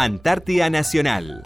Antártida Nacional.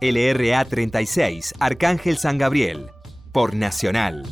LRA 36, Arcángel San Gabriel. Por Nacional.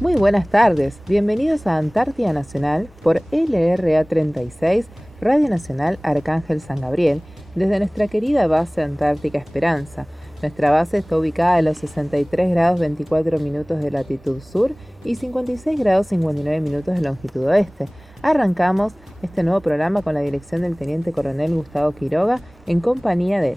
Muy buenas tardes, bienvenidos a Antártida Nacional por LRA 36, Radio Nacional Arcángel San Gabriel, desde nuestra querida base Antártica Esperanza. Nuestra base está ubicada a los 63 grados 24 minutos de latitud sur y 56 grados 59 minutos de longitud oeste. Arrancamos este nuevo programa con la dirección del Teniente Coronel Gustavo Quiroga en compañía de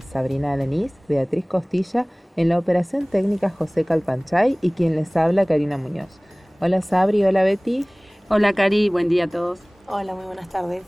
Sabrina Alenís, Beatriz Costilla, en la operación técnica José Calpanchay y quien les habla Karina Muñoz. Hola Sabri, hola Betty. Hola Cari, buen día a todos. Hola, muy buenas tardes.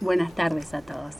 Buenas tardes a todos.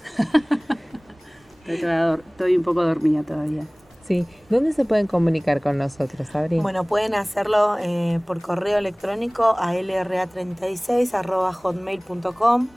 estoy, un poco dormida todavía. Sí, ¿dónde se pueden comunicar con nosotros, Sabri? Bueno, pueden hacerlo eh, por correo electrónico a lra36.hotmail.com,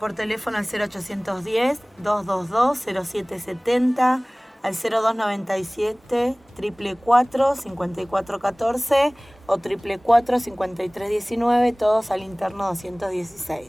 por teléfono al 0810-222-0770, al 0297 444 5414 o 444 5319, todos al interno 216.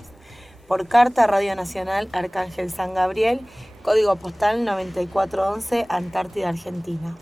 Por carta Radio Nacional Arcángel San Gabriel Código postal 9411, Antártida, Argentina.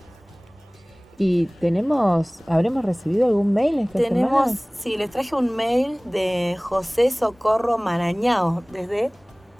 ¿Y tenemos, habremos recibido algún mail esta Tenemos, sí, les traje un mail de José Socorro Marañao. ¿Desde?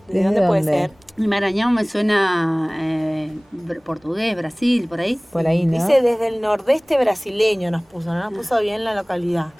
¿Desde, dónde, puede ser? Marañao me suena eh, portugués, Brasil, por ahí. Por ahí, ¿no? Dice desde el nordeste brasileño nos puso, no nos puso bien la localidad.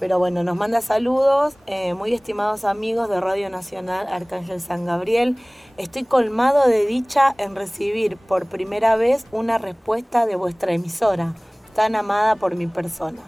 Pero bueno, nos manda saludos, eh, muy estimados amigos de Radio Nacional Arcángel San Gabriel. Estoy colmado de dicha en recibir por primera vez una respuesta de vuestra emisora, tan amada por mi persona.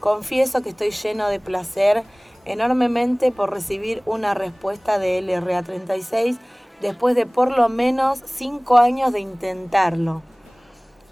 Confieso que estoy lleno de placer enormemente por recibir una respuesta de LRA 36 después de por lo menos cinco años de intentarlo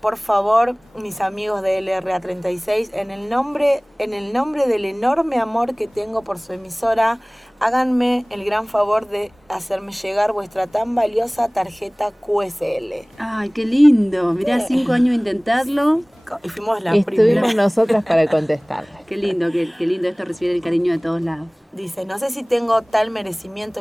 por favor, mis amigos de LRA 36, en el nombre, en el nombre del enorme amor que tengo por su emisora, háganme el gran favor de hacerme llegar vuestra tan valiosa tarjeta QSL. Ay, qué lindo. Mirá, cinco años intentarlo. Y fuimos la Estuvimos nosotras para contestar. qué lindo, qué, qué lindo esto recibir el cariño de todos lados. Dice, no sé si tengo tal merecimiento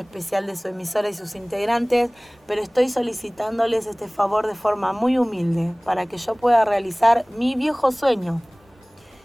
especial de su emisora y sus integrantes, pero estoy solicitándoles este favor de forma muy humilde para que yo pueda realizar mi viejo sueño,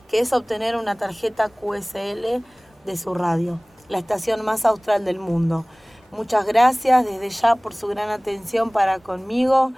que es obtener una tarjeta QSL de su radio, la estación más austral del mundo. Muchas gracias desde ya por su gran atención para conmigo.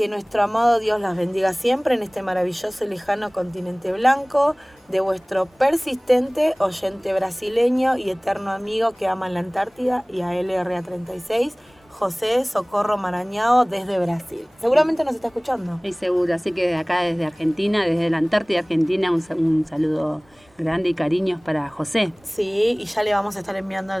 Que nuestro amado Dios las bendiga siempre en este maravilloso y lejano continente blanco de vuestro persistente oyente brasileño y eterno amigo que ama la Antártida y a LRA 36, José Socorro Marañao desde Brasil. Seguramente nos está escuchando. Sí, seguro. Así que acá desde Argentina, desde la Antártida Argentina, un, un saludo grande y cariños para José. Sí, y ya le vamos a estar enviando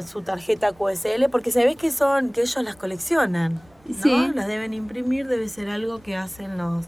su tarjeta QSL porque se ve que son que ellos las coleccionan. Sí. Las deben imprimir, debe ser algo que hacen los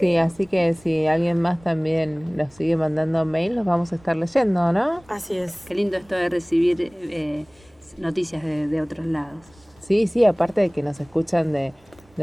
Sí, así que si alguien más también nos sigue mandando mail, los vamos a estar leyendo, ¿no? Así es. Qué lindo esto de recibir eh, noticias de, otros lados. Sí, sí, aparte de que nos escuchan de,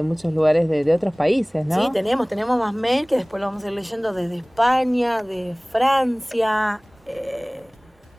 muchos lugares de, otros países, ¿no? Sí, tenemos, tenemos más mail que después lo vamos a ir leyendo desde España, de Francia, eh,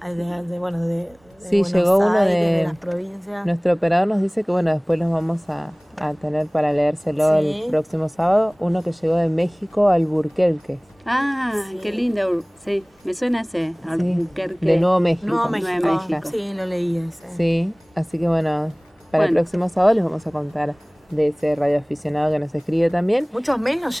de, bueno, de, sí, llegó uno de, las provincias. Nuestro operador nos dice que bueno, después los vamos a, a tener para leérselo el próximo sábado. Uno que llegó de México al Burquelque. Ah, qué lindo. Sí, me suena ese. Alburquerque. De Nuevo México. Nuevo México. Sí, lo leí ese. Sí, así que bueno, para el próximo sábado les vamos a contar de ese radioaficionado que nos escribe también. Muchos mails nos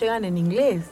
llegan en inglés.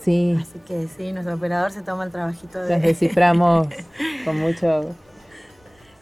Sí. Así que sí, nuestro operador se toma el trabajito de... Los desciframos con mucho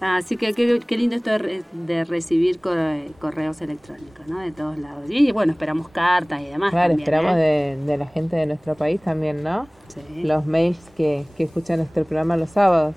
Así que qué, lindo esto de, recibir correos electrónicos, ¿no? De todos lados. Y bueno, esperamos cartas y demás. Claro, esperamos ¿eh? de, la gente de nuestro país también, ¿no? Sí. Los mails que, que escuchan nuestro programa los sábados.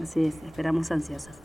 Así es, esperamos ansiosas.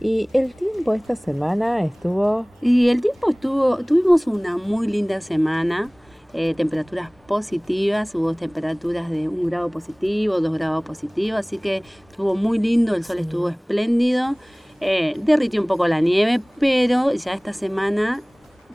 Y el tiempo esta semana estuvo... Y el tiempo estuvo, tuvimos una muy linda semana. Eh, temperaturas positivas, hubo temperaturas de un grado positivo, dos grados positivos, así que estuvo muy lindo, el sol estuvo espléndido, eh, derritió un poco la nieve, pero ya esta semana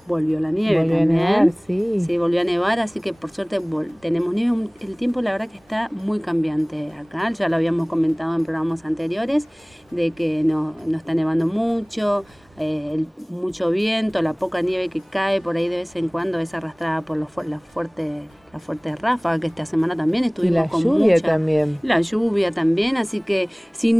volvió la nieve Volvió a también. nevar, sí. Sí, volvió a nevar, así que por suerte tenemos nieve. El tiempo la verdad que está muy cambiante acá, ya lo habíamos comentado en programas anteriores, de que no, no está nevando mucho, eh, el- mucho viento, la poca nieve que cae por ahí de vez en cuando es arrastrada por los, fu- la fuerte la fuerte ráfaga que esta semana también estuvimos la con lluvia mucha- también. la lluvia también, así que sin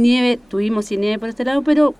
nieve, tuvimos sin nieve por este lado, pero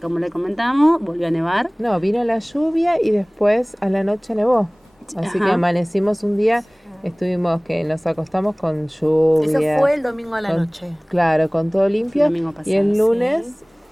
como le comentamos, volvió a nevar. No, vino la lluvia y después a la noche nevó. Así que amanecimos un día, estuvimos que nos acostamos con lluvia. Eso fue el domingo a la con- noche. Claro, con todo limpio. domingo y pasado, el sí. lunes,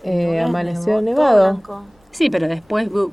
El eh, lunes amaneció nevó, todo nevado. blanco. Sí, pero después vu-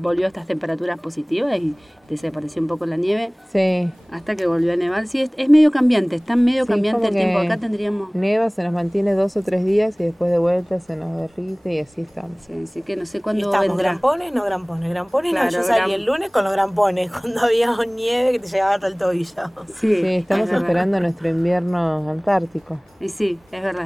volvió a estas temperaturas positivas y desapareció un poco la nieve Sí, hasta que volvió a nevar. Sí, es, es medio cambiante, está medio Sí, cambiante el tiempo. Acá tendríamos... neva, se nos mantiene dos o tres días y después de vuelta se nos derrite y así estamos. Sí, así que no sé cuándo estamos vendrá. grampones, no grampones, grampones. Claro, no, yo salí el lunes con los grampones, cuando había nieve que te llegaba hasta el tobillo. Sí, Sí, estamos es verdad. esperando nuestro invierno antártico. Y sí, es verdad,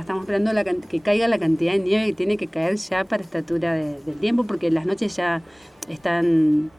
estamos esperando la can- que caiga la cantidad de nieve que tiene que caer ya para esta altura de- del tiempo, porque las noches ya están,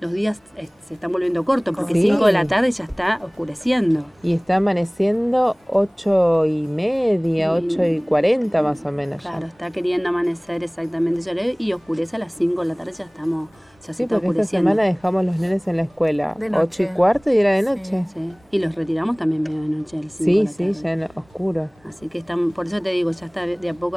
los días eh, se están volviendo cortos, porque Sí. 5 de la tarde ya está oscureciendo. Y está amaneciendo ocho y media, Y- ocho y cuarenta más o menos ya. Claro, está queriendo amanecer exactamente ese horario y oscurece a las 5 de la tarde, ya estamos, ya se Sí, está porque esta oscureciendo. semana dejamos los nenes en la escuela De ocho y noche. cuarto y era de Sí. noche. Sí, Y los retiramos también medio de noche. las cinco Sí, de la sí, tarde. ya en oscuro. Así que están, por eso te digo, ya está de a poco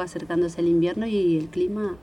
acercándose el invierno y el clima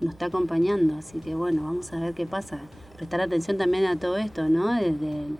nos está acompañando. Así que bueno, vamos a ver qué pasa. Prestar atención también a todo esto, ¿no? Desde el,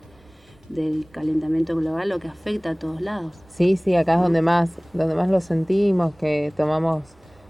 del calentamiento global, lo que afecta a todos lados. Sí, sí, acá es donde más, donde más lo sentimos, que tomamos,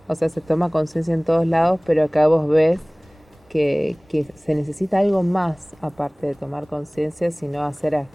o sea, se toma conciencia en todos lados, pero acá vos ves que, que se necesita algo más aparte de tomar conciencia, sino hacer a-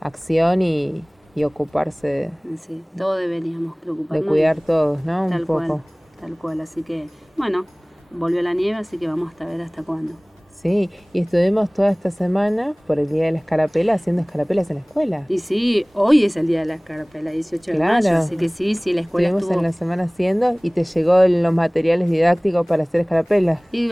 acción y, y ocuparse Sí, todo deberíamos de preocuparnos. cuidar todos, ¿no? Un tal poco. cual, tal cual. Así que, bueno, volvió la nieve, así que vamos a ver hasta cuándo. Sí, y estuvimos toda esta semana por el Día de la Escarapela haciendo escarapelas en la escuela. Y sí, hoy es el día de la escarapela, 18 de mayo, Claro. así que sí, sí, la escuela Estuvimos estuvo... en la semana haciendo y te llegó los materiales didácticos para hacer escarapelas. Y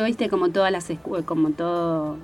viste como todas las escu- como todo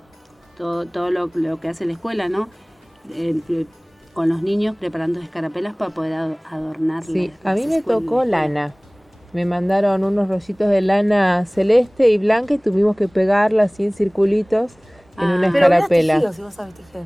todo, todo lo, lo que hace la escuela, ¿no? Eh, eh, con los niños preparando escarapelas para poder ad- adornar Sí, a mí me escuelas. tocó lana. Me mandaron unos rollitos de lana celeste y blanca y tuvimos que pegarla así en circulitos en Ah. una Pero escarapela. tejido si vos sabés tejer.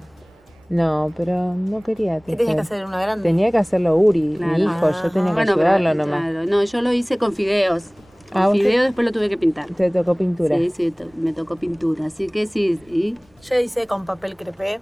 No, pero no quería ¿Qué tejer. tenías que hacer una grande? Tenía que hacerlo Uri, Claro. mi hijo, yo tenía que Bueno, pero, ayudarlo nomás. claro, no, yo lo hice con fideos. Con Ah, ¿usted? fideos después lo tuve que pintar. Te tocó pintura. Sí, sí, to- me tocó pintura. Así que sí, y Yo hice con papel crepé,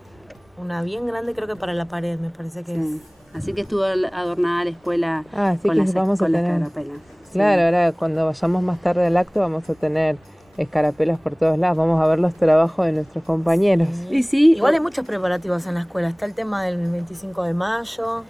una bien grande creo que para la pared, me parece que sí. Así que estuvo adornada la escuela Ah, sí con, que las, vamos a con las tener. escarapelas. Claro, ahora cuando vayamos más tarde al acto vamos a tener escarapelas por todos lados. Vamos a ver los trabajos de nuestros compañeros. Y sí, Igual hay muchos preparativos en la escuela. Está el tema del 25 de mayo.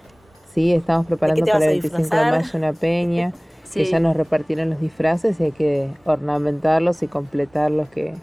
Sí, estamos preparando para el a 25 de mayo una peña, que Sí. ya nos repartieron los disfraces y hay que ornamentarlos y completarlos, que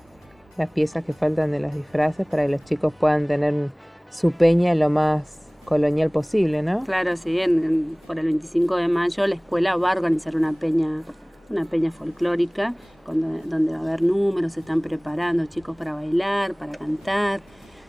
las piezas que faltan de los disfraces para que los chicos puedan tener su peña lo más colonial posible, ¿no? Claro, sí, en- en- por el 25 de mayo la escuela va a organizar una peña, una peña folclórica, donde, donde va a haber números, se están preparando chicos para bailar, para cantar,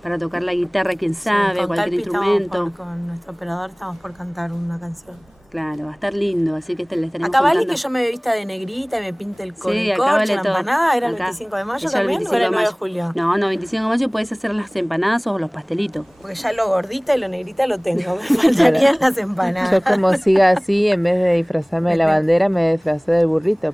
para tocar la guitarra, quién sabe, con cualquier instrumento. por- con nuestro operador estamos por cantar una canción. Claro, va a estar lindo, así que este le estaremos Acá vale que yo me vista de negrita y me pinte el, con Sí, acá corcho, vale la todo. empanada. ¿Era el Acá. 25 de mayo también 25 o era el 9 de julio? No, no, 25 de mayo puedes hacer las empanadas o los pastelitos. Porque ya lo gordita y lo negrita lo tengo. Me faltarían las empanadas. Yo como siga así, en vez de disfrazarme de la bandera, me disfrazé del burrito,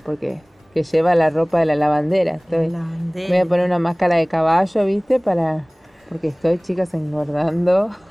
porque que lleva la ropa de la lavandera. Estoy, La me bandera. voy a poner una máscara de caballo, ¿viste? Para porque estoy, chicas, engordando.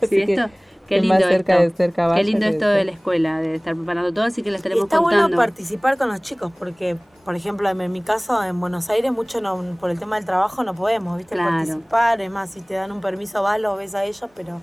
Así Sí, que esto, qué lindo más cerca esto. de ser caballo Qué lindo esto de la escuela, de estar preparando todo, así que le Y estaremos está contando. bueno participar con los chicos porque, por ejemplo, en mi caso en Buenos Aires mucho no, por el tema del trabajo no podemos, ¿viste? Claro. Participar, es más, si te dan un permiso vas, lo ves a ellos, pero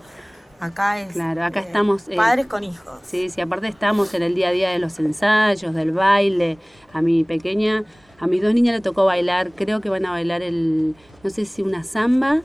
acá es Claro, acá eh, estamos, eh, padres con hijos. Sí, sí, aparte estamos en el día a día de los ensayos, del baile. A mi pequeña, a mis dos niñas le tocó bailar, creo que van a bailar el, no sé si una samba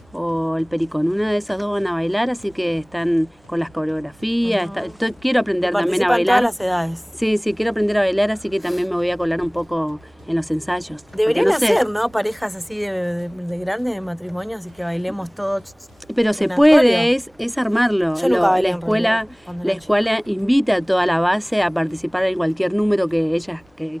o el pericón. Una de esas dos van a bailar, así que están con las coreografías. está- quiero aprender también a bailar. todas las edades. Sí, sí, quiero aprender a bailar, así que también me voy a colar un poco en los ensayos. Deberían no sé, hacer, ¿no? Parejas así de, de, de grandes, de matrimonios y que bailemos todos. Pero se puede, es, es armarlo. Lo- la escuela, la escuela invita a toda la base a participar en cualquier número que ellas que,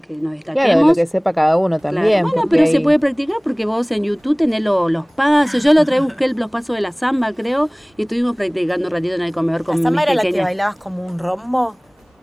que nos destaquemos. Claro, de lo que sepa cada uno Claro. también. Bueno, pero se puede practicar porque vos en YouTube tenés lo- los pasos. Yo la otra vez busqué el- los pasos de la samba, creo, y estuvimos practicando un ratito en el comedor con ¿La samba mis era la que bailabas como un rombo?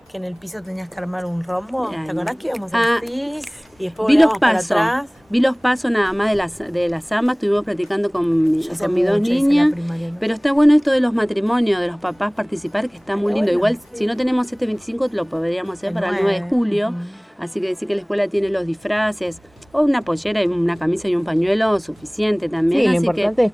Que en el piso tenías que armar un rombo. Ay, ¿Te acordás que íbamos ah, así? Y después Vi los pasos, atrás. vi los pasos nada más de la, de la samba, estuvimos practicando con, mi- con mis dos niñas, primaria, ¿no? pero está bueno esto de los matrimonios, de los papás participar, que está muy lindo. Igual, si no tenemos este 25, lo podríamos hacer El para el 9 de 9, julio, así que decir que la escuela tiene los disfraces, o una pollera y una camisa y un pañuelo suficiente también, Sí, lo importante es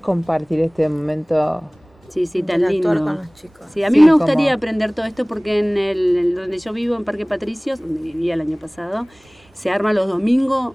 compartir este momento. Sí, sí, tan lindo. Con los chicos. Sí, a mí Sí, me gustaría como- aprender todo esto porque en el en donde yo vivo, en Parque Patricios, donde vivía el año pasado, se arma los domingos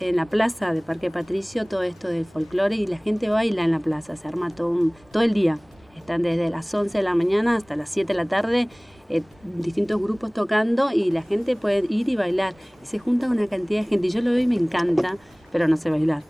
en la plaza de Parque Patricio todo esto del folclore y la gente baila en la plaza, se arma todo, un- todo el día. Están desde las 11 de la mañana hasta las 7 de la tarde, eh, distintos grupos tocando y la gente puede ir y bailar. Y se junta una cantidad de gente y yo lo veo y me encanta, pero no sé bailar.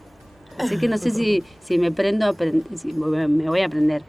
Así que no sé si, si me prendo, a aprend- si me voy a aprender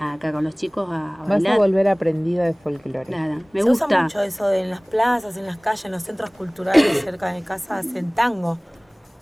acá con los chicos a, a Vas bailar. a volver aprendida de folclore. Claro, me Se gusta. usa mucho eso de en las plazas, en las calles, en los centros culturales cerca de casa hacen tango.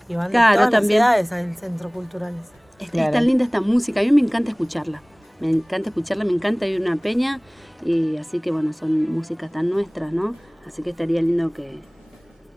Y van Claro, de todas también. las edades al centro culturales. Es, es tan linda esta música, a mí me encanta escucharla. Me encanta escucharla, me encanta ir a una peña y así que bueno, son músicas tan nuestras, ¿no? Así que estaría lindo que,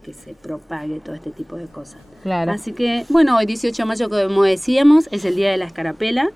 que se propague todo este tipo de cosas. Claro. Así que, bueno, hoy 18 de mayo, como decíamos, es el Día de la Escarapela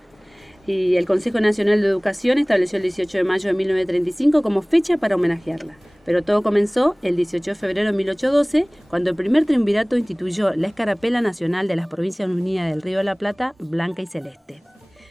y el Consejo Nacional de Educación estableció el 18 de mayo de 1935 como fecha para homenajearla. Pero todo comenzó el 18 de febrero de 1812, cuando el primer triunvirato instituyó la Escarapela Nacional de las Provincias Unidas del Río de la Plata, blanca y celeste.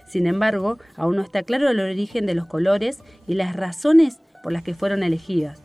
Sin embargo, aún no está claro el origen de los colores y las razones por las que fueron elegidas.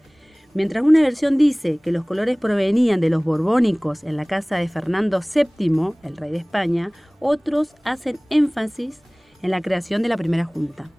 Mientras una versión dice que los colores provenían de los borbónicos en la casa de Fernando VII, el rey de España, otros hacen énfasis en la creación de la primera junta.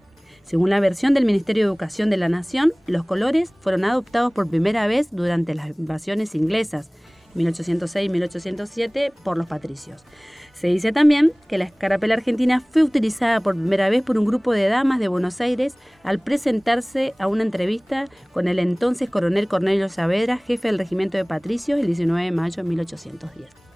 Según la versión del Ministerio de Educación de la Nación, los colores fueron adoptados por primera vez durante las invasiones inglesas, 1806-1807, por los patricios. Se dice también que la escarapela argentina fue utilizada por primera vez por un grupo de damas de Buenos Aires al presentarse a una entrevista con el entonces coronel Cornelio Saavedra, jefe del regimiento de patricios, el 19 de mayo de 1810.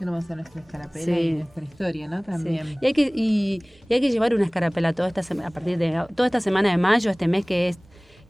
Tenemos a nuestra escarapela Sí. y nuestra historia, ¿no? Sí. También. Y, hay que, y, y hay que llevar una escarapela toda esta sema- a partir de toda esta semana de mayo, este mes que es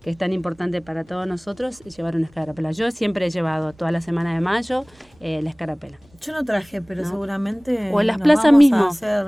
que es tan importante para todos nosotros, llevar una escarapela. Yo siempre he llevado toda la semana de mayo eh, la escarapela. Yo no traje, pero ¿No? seguramente. O en las nos plazas mismo. hacer-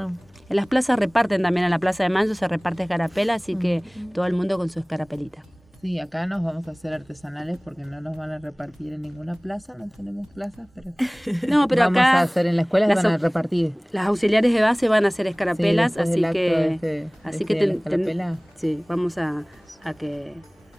En las plazas reparten también, en la plaza de mayo se reparte escarapela, así que todo el mundo con su escarapelita. Sí, acá nos vamos a hacer artesanales porque no nos van a repartir en ninguna plaza, no tenemos plazas, pero, No, pero vamos acá a hacer en la escuela las van a repartir. las auxiliares de base van a hacer escarapelas, Sí, así que este- así que este ten- ten- escarapela. sí, vamos a, a que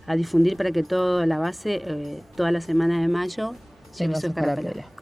a difundir para que toda la base eh, toda la semana de mayo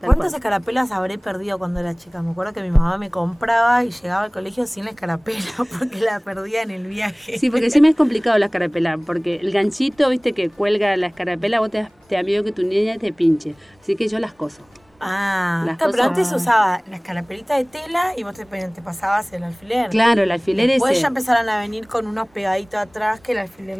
¿Cuántas escarapelas habré perdido cuando era chica? Me acuerdo que mi mamá me compraba y llegaba al colegio sin la escarapela porque la perdía en el viaje. Sí, porque sí me es complicado la escarapela, porque el ganchito, viste, que cuelga la escarapela, vos te, das- te da miedo que tu niña te pinche. Así que yo las coso. Ah, Las claro, pero antes usaba la escarapelita de tela y vos te, te pasabas el alfiler. Claro, el alfiler Después ese. ya empezaron a venir con unos pegaditos atrás que el alfiler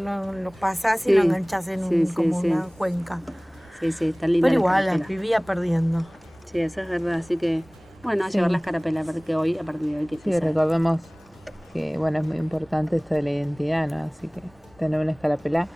lo, lo pasás y lo enganchás en sí, un, sí, como una cuenca. Sí, sí, está linda Pero la igual las vivía perdiendo. Sí, eso es verdad. Así que, bueno, a Sí. llevar la escarapela, porque hoy, a partir de hoy, que Sí, recordemos que bueno es muy importante esto de la identidad, ¿no? Así que tener una escarapela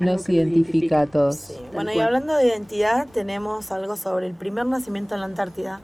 nos identifica a todos. Sí. Bueno, y hablando de identidad, tenemos algo sobre el primer nacimiento en la Antártida,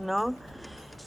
¿no?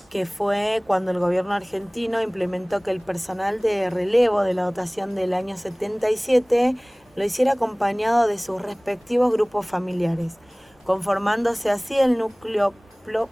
Que fue cuando el gobierno argentino implementó que el personal de relevo de la dotación del año 77 lo hiciera acompañado de sus respectivos grupos familiares, conformándose así el núcleo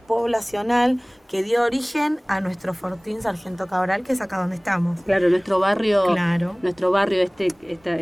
poblacional que dio origen a nuestro Fortín Sargento Cabral, que es acá donde estamos. Claro, nuestro barrio, Claro. nuestro barrio, este,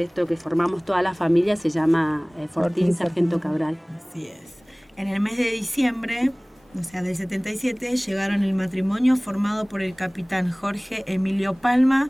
esto que formamos toda la familia, se llama eh, Fortín Fortín Sargento Sargento. Cabral. Así es. En el mes de diciembre o sea, del 77, llegaron el matrimonio formado por el capitán Jorge Emilio Palma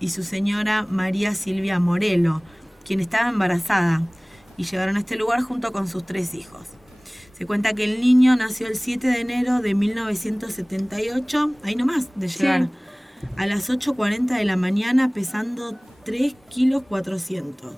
y su señora María Silvia Morelo, quien estaba embarazada, y llegaron a este lugar junto con sus tres hijos. Se cuenta que el niño nació el 7 de enero de 1978, ahí nomás, de llegar, a las 8.40 de la mañana pesando 3 kilos 400.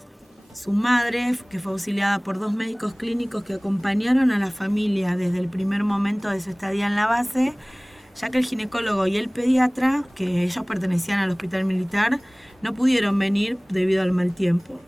Su madre, que fue auxiliada por dos médicos clínicos que acompañaron a la familia desde el primer momento de su estadía en la base, ya que el ginecólogo y el pediatra, que ellos pertenecían al hospital militar, no pudieron venir debido al mal tiempo.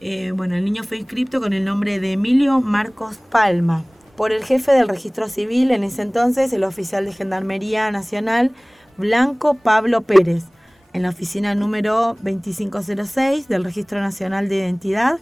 Eh, bueno, el niño fue inscrito con el nombre de Emilio Marcos Palma por el jefe del registro civil en ese entonces, el oficial de Gendarmería Nacional, Blanco Pablo Pérez, en la oficina número 2506 del Registro Nacional de Identidad.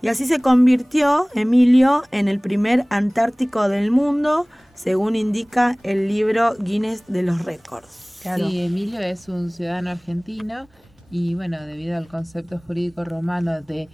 Y así se convirtió Emilio en el primer antártico del mundo, según indica el libro Guinness de los Récords. Sí, Emilio es un ciudadano argentino y bueno, debido al concepto jurídico romano de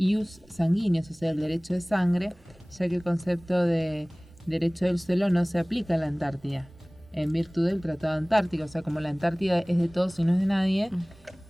ius sanguineus, o sea, el derecho de sangre, ya que el concepto de derecho del suelo no se aplica a la Antártida, en virtud del Tratado Antártico, o sea, como la Antártida es de todos y no es de nadie, mm.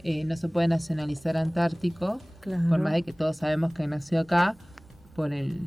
eh, no se puede nacionalizar Antártico, por más de que todos sabemos que nació acá, por el,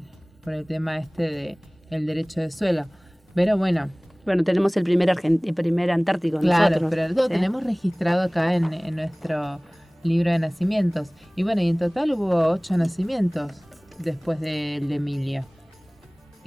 por el tema este de el derecho de suelo. Pero bueno, bueno, tenemos el primer, el primer Antártico claro, pero lo tenemos registrado acá en, en, nuestro libro de nacimientos. Y bueno, y en total hubo ocho nacimientos después del de Emilio.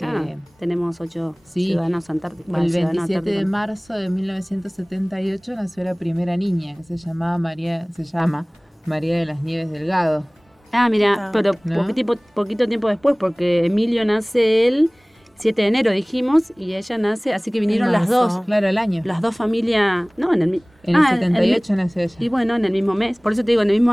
Ah, eh, tenemos ocho ciudadanos antárticos. El 27 de marzo de 1978 nació la primera niña, que se llamaba María, se llama María de las Nieves Delgado. Ah, mira, ah. pero poquito, poquito tiempo después, porque Emilio nace él 7 de enero dijimos, y ella nace, así que vinieron las dos. Claro, el año. Las dos familias, no, en el En el 78 ah, nació ella. Y bueno, en el mismo mes, por eso te digo, en el mismo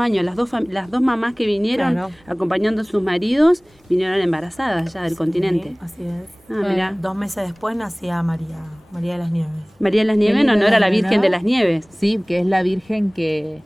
año, las dos las dos mamás que vinieron acompañando a sus maridos, vinieron embarazadas ya del continente. Así es. Ah, mira. Dos meses después nacía María, María de las Nieves. María de las Nieves no, no era la Virgen de las Nieves. Sí, que es la Virgen que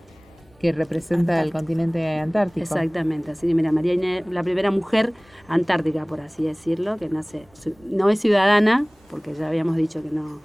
que representa el continente antártico. Exactamente, así mira, María la primera mujer antártica, por así decirlo, que nace, no es ciudadana, porque ya habíamos dicho que no,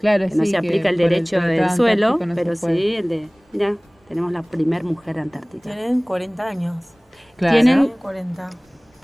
claro, no se aplica el derecho del suelo, pero sí el de, mira, tenemos la primera mujer antártica. Tienen 40 años. Claro. Tienen 40.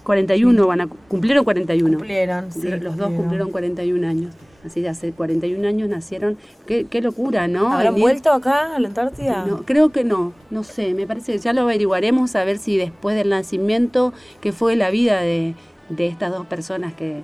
41, van a, cumplieron 41. Cumplieron, sí. Los dos cumplieron 41 años. Así de hace 41 años nacieron. Qué, qué locura, ¿no? ¿Habrán vuelto acá a la Antártida? No, creo que no, no sé, me parece que ya lo averiguaremos a ver si después del nacimiento, qué fue la vida de, de estas dos personas que,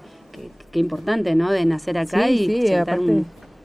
que, importante, ¿no? De nacer acá y sí,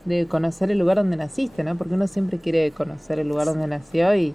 de conocer el lugar donde naciste, ¿no? Porque uno siempre quiere conocer el lugar donde nació y,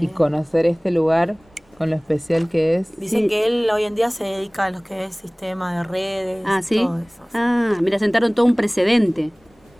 y conocer este lugar con lo especial que es. Dicen que él hoy en día se dedica a lo que es sistema de redes. Ah, sí. Todo eso, Ah, mira, sentaron todo un precedente.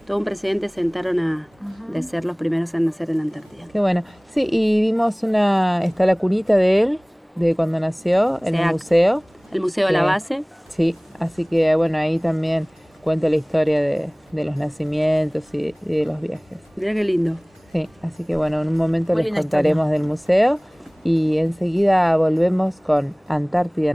Todo un precedente sentaron a de ser los primeros en nacer en la Antártida. Qué bueno. Sí, y vimos una. Está la cunita de él, de cuando nació, en el museo. El Museo de la Base. Sí, así que bueno, ahí también cuenta la historia de, de los nacimientos y, de los viajes. Mira qué lindo. Sí, así que bueno, en un momento les contaremos del museo y enseguida volvemos con Antártida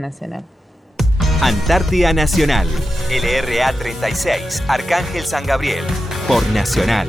Nacional. Antártida Nacional, LRA 36, Arcángel San Gabriel, por Nacional.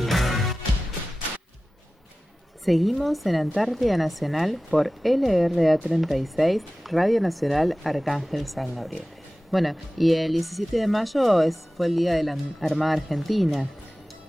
Seguimos en Antártida Nacional por LRA 36, Radio Nacional Arcángel San Gabriel. Bueno, y el 17 de mayo es, fue el Día de la Armada Argentina.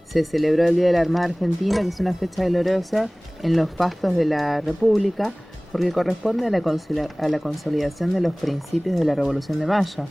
Se celebró el Día de la Armada Argentina, que es una fecha gloriosa en los pastos de la República, porque corresponde a la, consolidación de los principios de la Revolución de Mayo,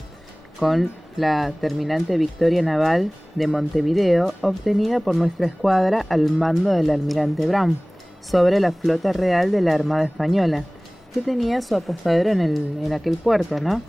con la terminante victoria naval de Montevideo obtenida por nuestra escuadra al mando del almirante Brown sobre la flota real de la Armada Española, que tenía su apostadero en, en aquel puerto, ¿no?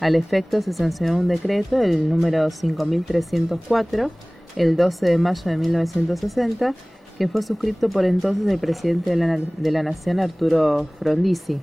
Al efecto se sancionó un decreto, el número 5304, el 12 de mayo de 1960, que fue suscrito por entonces el presidente de la, Nación, Arturo Frondizi.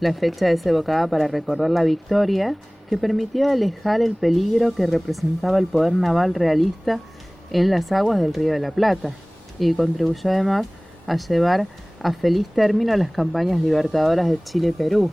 La fecha es evocada para recordar la victoria que permitió alejar el peligro que representaba el poder naval realista en las aguas del Río de la Plata y contribuyó además a llevar a feliz término las campañas libertadoras de Chile y Perú.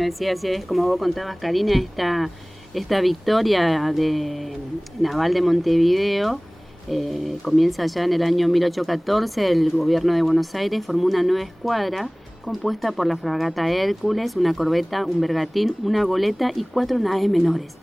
Así, así es, como vos contabas, Karina, esta Esta victoria de naval de Montevideo eh, comienza ya en el año 1814, el gobierno de Buenos Aires formó una nueva escuadra compuesta por la fragata Hércules, una corbeta, un bergatín, una goleta y cuatro naves menores.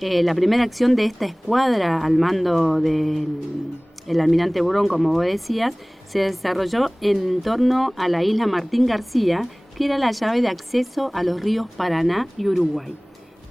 Eh, la primera acción de esta escuadra al mando del almirante Burón, como vos decías, se desarrolló en torno a la isla Martín García, que era la llave de acceso a los ríos Paraná y Uruguay.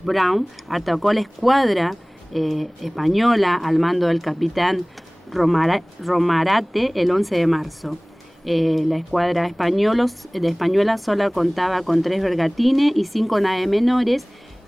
Brown atacó la escuadra eh, española al mando del capitán Romarate el 11 de marzo. Eh, la escuadra de española sola contaba con tres bergatines y cinco naves menores,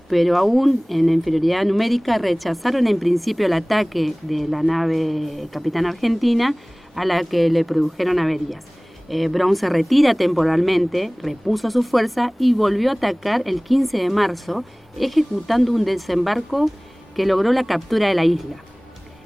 pero aún en inferioridad numérica rechazaron en principio el ataque de la nave capitán argentina a la que le produjeron averías. Eh, Brown se retira temporalmente, repuso su fuerza y volvió a atacar el 15 de marzo, ejecutando un desembarco que logró la captura de la isla.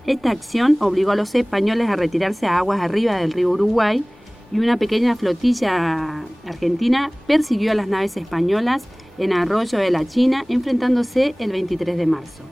Esta acción obligó a los españoles a retirarse a aguas arriba del río Uruguay y una pequeña flotilla argentina persiguió a las naves españolas en Arroyo de la China, enfrentándose el 23 de marzo.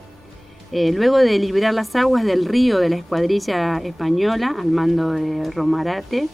Eh, luego de liberar las aguas del río de la escuadrilla española al mando de Romarate,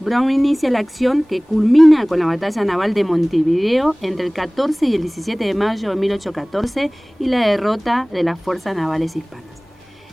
Brown inicia la acción que culmina con la batalla naval de Montevideo entre el 14 y el 17 de mayo de 1814 y la derrota de las fuerzas navales hispanas.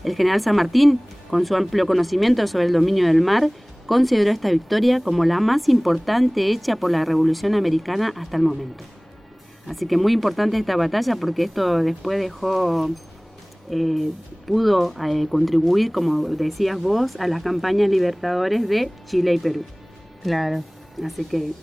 El general San Martín, con su amplio conocimiento sobre el dominio del mar, consideró esta victoria como la más importante hecha por la Revolución Americana hasta el momento. Así que muy importante esta batalla porque esto después dejó, eh, pudo eh, contribuir, como decías vos, a las campañas libertadores de Chile y Perú. Claro. Así que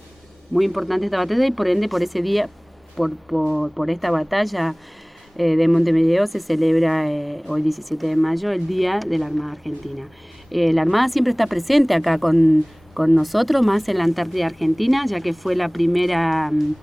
muy importante esta batalla y por ende por ese día, por, por, esta batalla eh, de Montevideo se celebra hoy 17 de mayo el Día de la Armada Argentina. la Armada siempre está presente acá con, con nosotros, más en la Antártida Argentina, ya que fue la primera mm,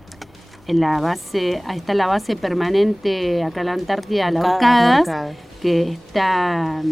en la base, ahí está la base permanente acá en la Antártida, la Orcadas, que está,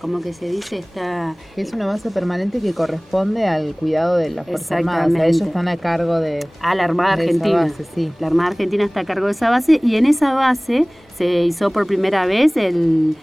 como que se dice, está... Es una base permanente que corresponde al cuidado de la Fuerza Armada, ellos están a cargo de... A la Armada Argentina. sí. La Armada Argentina está a cargo de esa base y en esa base se hizo por primera vez el,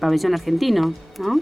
pabellón argentino, ¿no?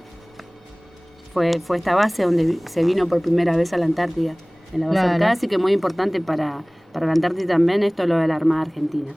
Fue, fue esta base donde se vino por primera vez a la Antártida, en la base claro. así que muy importante para para la Antártida también esto es lo de la Armada Argentina.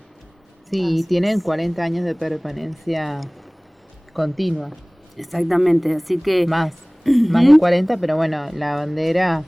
Sí, tienen 40 años de permanencia continua. Exactamente, así que... Más, más de 40, pero bueno, la bandera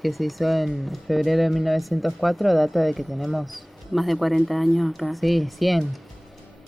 que se hizo en febrero de 1904 data de que tenemos... Más de 40 años acá. Sí, 100.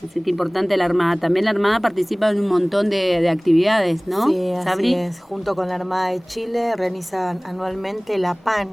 Así que importante la Armada. También la Armada participa en un montón de, actividades, ¿no? Sí, así es. Junto con la Armada de Chile realizan anualmente la PAN,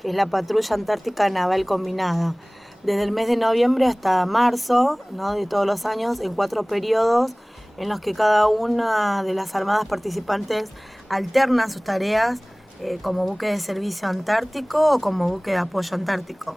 que es la Patrulla Antártica Naval Combinada. Desde el mes de noviembre hasta marzo ¿no? de todos los años, en cuatro periodos en los que cada una de las armadas participantes alterna sus tareas eh, como buque de servicio antártico o como buque de apoyo antártico.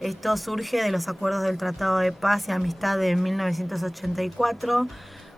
Esto surge de los acuerdos del Tratado de Paz y Amistad de 1984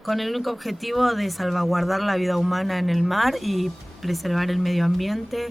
con el único objetivo de salvaguardar la vida humana en el mar y preservar el medio ambiente,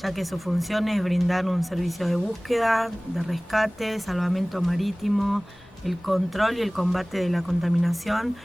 ya que su función es brindar un servicio de búsqueda, de rescate, salvamento marítimo, el control y el combate de la contaminación,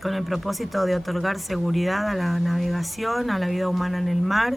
con el propósito de otorgar seguridad a la navegación, a la vida humana en el mar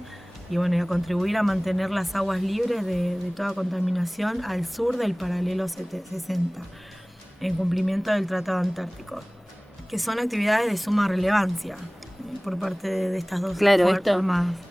y bueno, a contribuir a mantener las aguas libres de, de toda contaminación al sur del paralelo 60, en cumplimiento del Tratado Antártico, que son actividades de suma relevancia por parte de, estas dos claro, esto,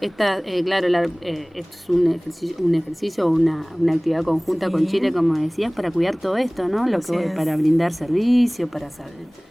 Esta, eh, claro, eh, esto es un ejercicio, un ejercicio una, una actividad conjunta con Chile, como decías, para cuidar todo esto, ¿no? Lo que, para brindar servicio, para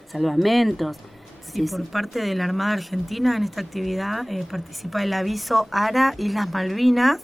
salvamentos. Sí, por parte de la Armada Argentina en esta actividad eh, participa el aviso ARA Islas Malvinas,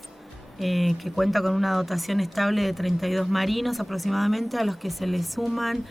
que cuenta con una dotación estable de 32 marinos aproximadamente, a los que se le suman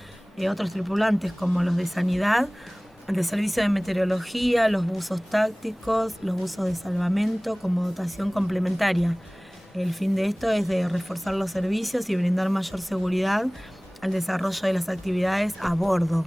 otros tripulantes como los de Sanidad de servicio de meteorología, los buzos tácticos, los buzos de salvamento como dotación complementaria. El fin de esto es de reforzar los servicios y brindar mayor seguridad al desarrollo de las actividades a bordo.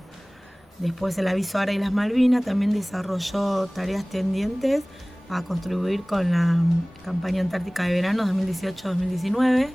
Después el aviso ARA y las Malvinas también desarrolló tareas tendientes a contribuir con la campaña antártica de verano 2018-2019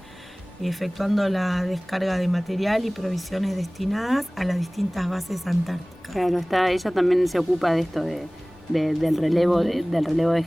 y efectuando la descarga de material y provisiones destinadas a las distintas bases antárticas. Claro, está, ella también se ocupa de esto de, del relevo, de, del relevo de,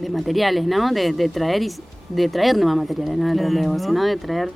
de, materiales, ¿no? De, traer y, de traer nuevos materiales, no del relevo, sino de traer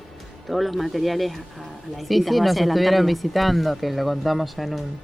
todos los materiales a, la distintas sí, sí, bases nos estuvieron visitando, que lo contamos ya en un,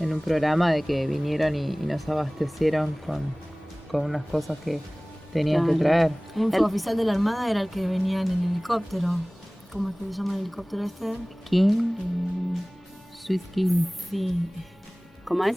en un programa de que vinieron y, nos abastecieron con, con unas cosas que tenían que traer. Un suboficial de la Armada era el que venía en el helicóptero. ¿Cómo es que se llama el helicóptero este? King. Swiss King. Sí. ¿Cómo es?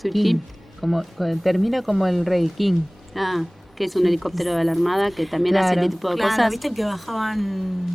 Swiss King. Como, termina como el Rey King. Ah, que es un helicóptero de la Armada que también hace este tipo de claro, cosas. ¿viste que bajaban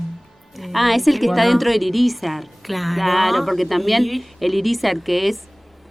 eh, ah, es el que está dentro del Irizar. Claro. Claro, porque también el Irizar, que es,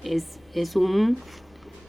es, es un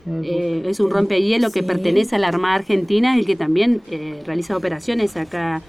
eh, es un rompehielo que pertenece a la Armada Argentina y que también eh, realiza operaciones acá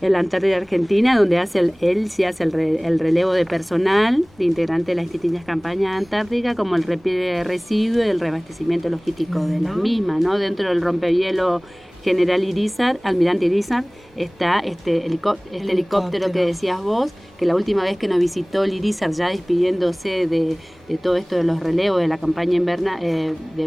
en la Antártida Argentina, donde hace el, él sí hace el, el, relevo de personal de integrante de las distintas campañas antárticas, como el repliegue de residuos y el reabastecimiento logístico de las mismas, ¿no? Dentro del rompehielo General Irizar, Almirante Irizar, está este, este helicóptero. que decías vos, que la última vez que nos visitó el Irizar, ya despidiéndose de, todo esto de los relevos de la campaña inverna, eh, de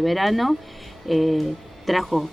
verano, eh, trajo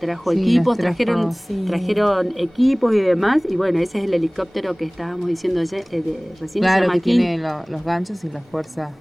trajo equipos, trajeron, trajeron equipos y demás, y bueno, ese es el helicóptero que estábamos diciendo eh, de, recién. Claro, que tiene los ganchos y la fuerza,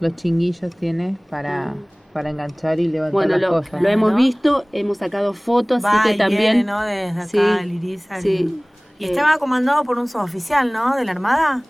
los chinguillos tiene para... Ah para enganchar y levantar bueno, las lo, cosas. lo hemos visto, hemos sacado fotos, así que también... ¿no? Desde acá, sí, sí. Y eh, estaba comandado por un suboficial, ¿no? De la Armada.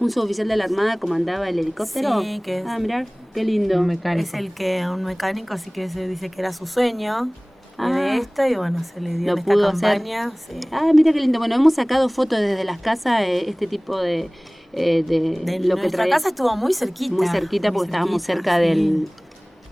Un suboficial de la Armada comandaba el helicóptero. Sí, que es... Ah, mirá, qué lindo. Un mecánico. Es el que, un mecánico, así que se dice que era su sueño. de ah. esto y bueno, se le dio lo pudo campaña. Sí. Ah, mira qué lindo. Bueno, hemos sacado fotos desde las casas, eh, este tipo de... Eh, de, lo que nuestra casa estuvo muy cerquita. Muy cerquita porque estábamos cerca del,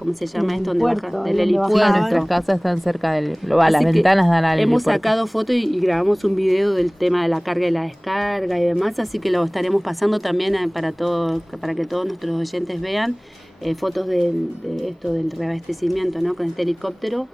¿cómo se llama esto? Puerto, del helipuerto. nuestras casas están cerca del, las ventanas dan al Hemos sacado fotos y, grabamos un video del tema de la carga y la descarga y demás, así que lo estaremos pasando también eh, para todo, para que todos nuestros oyentes vean eh, fotos de, de, esto del reabastecimiento, ¿no? Con este helicóptero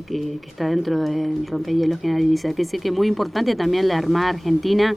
que, está dentro del rompehielos generaliza, que sé que es muy importante también la Armada Argentina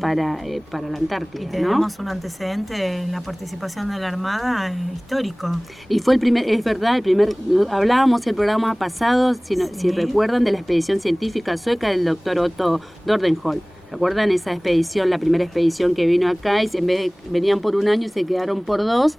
para, eh, para la Antártida. Y tenemos un antecedente en la participación de la Armada eh, histórico. Y fue el primer, es verdad, el primer, hablábamos el programa pasado, si, si recuerdan, de la expedición científica sueca del doctor Otto Dordenhol. ¿Recuerdan esa expedición, la primera expedición que vino acá y en vez de venían por un año se quedaron por dos?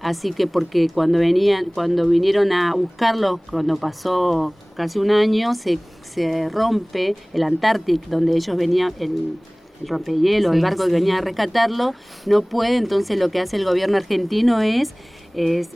Así que porque cuando venían, cuando vinieron a buscarlos, cuando pasó casi un año, se, se rompe el Antártic, donde ellos venían, el, el rompehielo, el barco que venía a rescatarlo, no puede, entonces lo que hace el gobierno argentino es, es,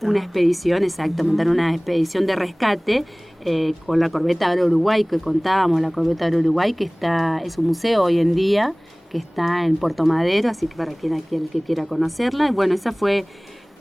una expedición, exacto, mandar una expedición de rescate eh, con la corbeta Aero Uruguay que contábamos, la corbeta Aero Uruguay que está, es un museo hoy en día, que está en Puerto Madero, así que para quien aquel que quiera conocerla. Bueno, esa fue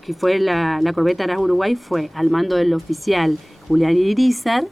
que fue la, la corbeta Aras Uruguay, fue al mando del oficial Julián Irizar,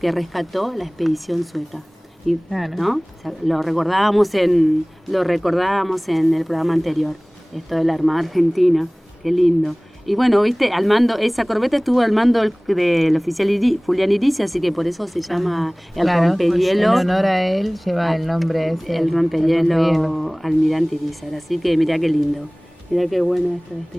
que rescató la expedición sueca. Y, ¿no? lo recordábamos en lo recordábamos en el programa anterior, esto de la Armada Argentina, qué lindo. Y bueno, viste, al mando, esa corbeta estuvo al mando del, oficial Julián Iris, así que por eso se llama el claro, rompehielo. Pues en honor a él lleva el nombre ese. El rompehielo, Almirante Irizar. Así que mirá qué lindo. Mirá qué bueno esto de esta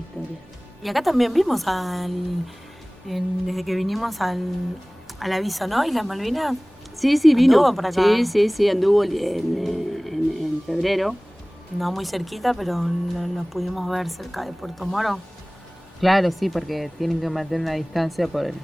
historia. Y acá también vimos al, desde que vinimos al, al aviso, ¿no? Islas Malvinas. Sí, sí, vino. Por acá. Sí, sí, sí, anduvo en, en, febrero. No muy cerquita, pero lo pudimos ver cerca de Puerto Moro. Claro, sí, porque tienen que mantener una distancia por, el,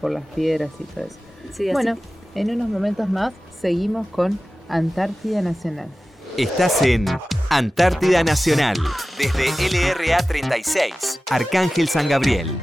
por las piedras y todo eso. bueno, en unos momentos más seguimos con Antártida Nacional. Estás en Antártida Nacional, desde LRA 36, Arcángel San Gabriel.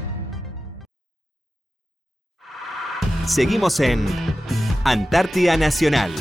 Seguimos en Antártida Nacional.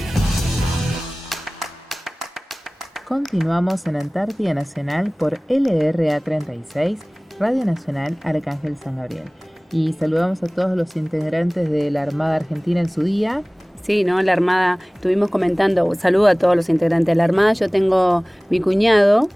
Continuamos en Antártida Nacional por LRA 36 Radio Nacional Arcángel San Gabriel. Y saludamos a todos los integrantes de la Armada Argentina en su día. Sí, ¿no? La Armada, estuvimos comentando, saludo a todos los integrantes de la Armada. Yo tengo mi cuñado,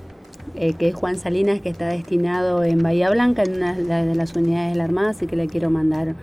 eh, que es Juan Salinas, que está destinado en Bahía Blanca, en una de las unidades de la Armada, así que le quiero mandar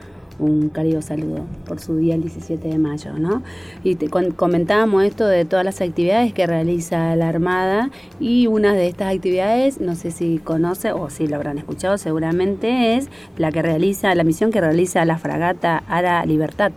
un cálido saludo por su día el 17 de mayo, ¿no? Y te, comentábamos esto de todas las actividades que realiza la Armada y una de estas actividades, no sé si conoce o si lo habrán escuchado seguramente, es la que realiza, la misión que realiza la fragata Ara Libertad,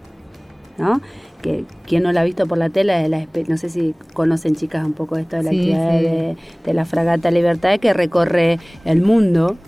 ¿no? que quien no la ha visto por la tela, la, no sé si conocen chicas un poco esto de la actividad De, de, la fragata Libertad que recorre el mundo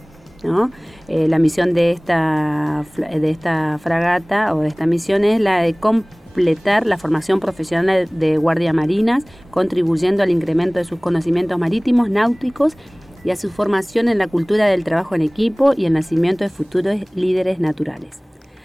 ¿no? Eh, la misión de esta, de esta fragata o de esta misión es la de completar la formación profesional de guardia marinas, contribuyendo al incremento de sus conocimientos marítimos, náuticos y a su formación en la cultura del trabajo en equipo y el nacimiento de futuros líderes naturales.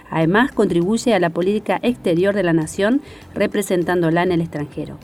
Además, contribuye a la política exterior de la nación, representándola en el extranjero.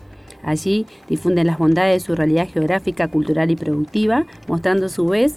Allí difunden las bondades de su realidad geográfica, cultural y productiva, mostrando a su vez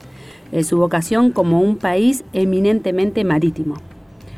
su vocación como un país eminentemente marítimo.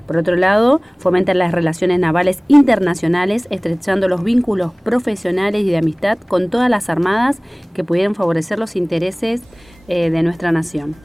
Por otro lado, fomentan las relaciones navales internacionales, estrechando los vínculos profesionales y de amistad con todas las armadas que pudieran favorecer los intereses eh, de nuestra nación.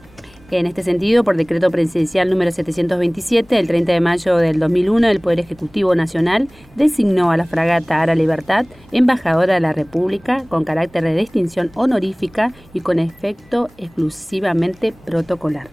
En este sentido, por decreto presidencial número 727, el 30 de mayo del 2001, el Poder Ejecutivo Nacional designó a la fragata Ara Libertad embajadora de la República con carácter de distinción honorífica y con efecto exclusivamente protocolar.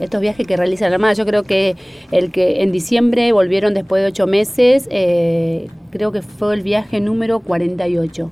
Estos viajes que realiza la Armada, yo creo que el que en diciembre volvieron después de ocho meses, eh, creo que fue el viaje número 48.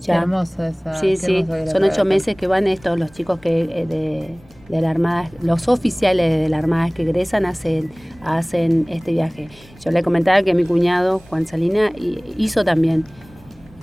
Ya. Qué hermoso esa. Sí, sí, son ocho meses que van estos, los chicos que eh, de de la Armada, los oficiales de la Armada que egresan hacen, hacen este viaje. Yo le comentaba que mi cuñado, Juan Salina, hizo también,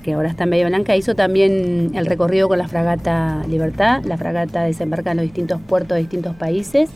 que ahora está en Bahía Blanca, hizo también el recorrido con la fragata Libertad. La fragata desembarca en los distintos puertos de distintos países,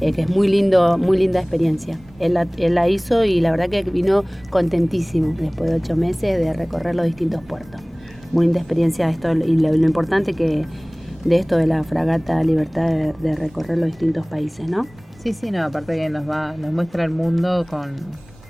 eh, que es muy lindo, muy linda experiencia. Él la, él la hizo y la verdad que vino contentísimo después de ocho meses de recorrer los distintos puertos. Muy linda experiencia esto y lo importante que de esto de la fragata Libertad de, recorrer los distintos países, ¿no? Sí, sí, no, aparte que nos va, nos muestra el mundo con,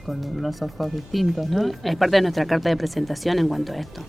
unos ojos distintos, ¿no? Es parte de nuestra carta de presentación en cuanto a esto,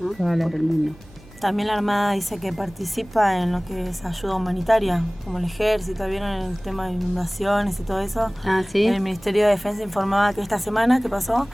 ¿no? Por el mundo. También la Armada dice que participa en lo que es ayuda humanitaria, como el ejército, vieron el tema de inundaciones y todo eso. Ah, sí. El Ministerio de Defensa informaba que esta semana que pasó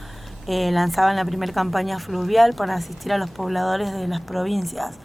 eh, lanzaban la primera campaña fluvial para asistir a los pobladores de las provincias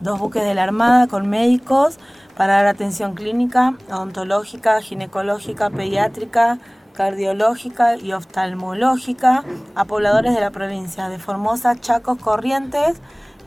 dos buques de la Armada con médicos para dar atención clínica, odontológica, ginecológica, pediátrica, cardiológica y oftalmológica a pobladores de la provincia de Formosa, Chacos, Corrientes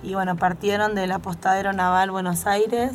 y bueno, partieron del apostadero naval Buenos Aires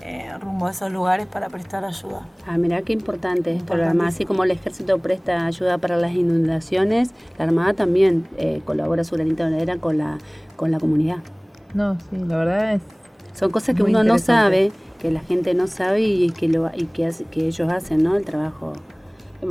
eh, rumbo a esos lugares para prestar ayuda. Ah, mira qué importante esto, la Armada, así como el ejército presta ayuda para las inundaciones, la Armada también eh, colabora su granito de con la, con la comunidad. No, sí, la verdad es. Son cosas que uno no sabe, que la gente no sabe y que lo y que, que ellos hacen, ¿no? El trabajo,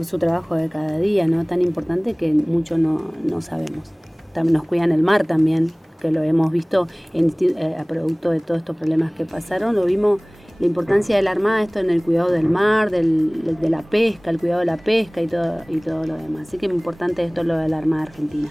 su trabajo de cada día, ¿no? Tan importante que mucho no, no sabemos. También nos cuidan el mar también, que lo hemos visto en, eh, a producto de todos estos problemas que pasaron, lo vimos la importancia de la Armada, esto en el cuidado del mar, del, de la pesca, el cuidado de la pesca y todo, y todo lo demás. Así que importante esto lo de la Armada Argentina.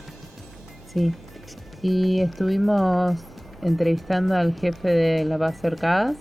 Sí, y estuvimos entrevistando al jefe de la base Orcadas.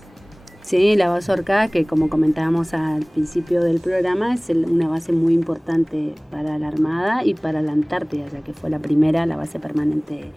Sí, la base Orcadas, que como comentábamos al principio del programa, es una base muy importante para la Armada y para la Antártida, ya que fue la primera, la base permanente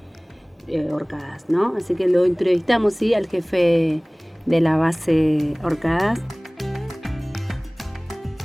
eh, Orcadas, ¿no? Así que lo entrevistamos, sí, al jefe de la base Orcadas.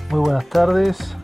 Muy buenas tardes,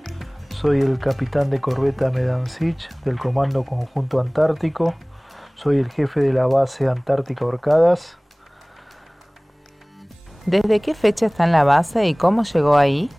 soy el capitán de corbeta Medansich del Comando Conjunto Antártico. Soy el jefe de la base Antártica Orcadas. ¿Desde qué fecha está en la base y cómo llegó ahí?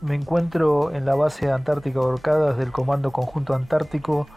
Me encuentro en la base Antártica Orcadas del Comando Conjunto Antártico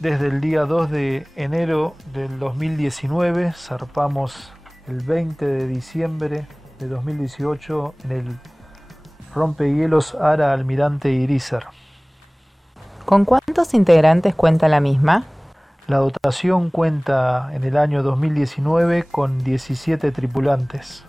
desde el día 2 de enero del 2019. Zarpamos el 20 de diciembre de 2018 en el rompehielos Ara Almirante Irizar. ¿Con cuántos integrantes cuenta la misma? La dotación cuenta en el año 2019 con 17 tripulantes.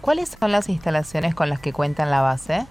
¿Cuáles son las instalaciones con las que cuenta en la base?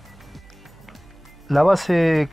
La base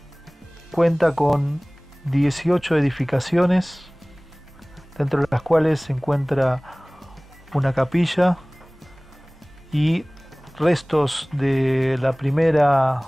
cuenta con 18 edificaciones, dentro de las cuales se encuentra una capilla y restos de la primera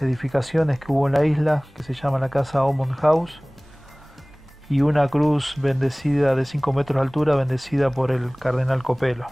edificaciones que hubo en la isla, que se llama la casa Omond House, y una cruz bendecida de 5 metros de altura, bendecida por el cardenal Copelo.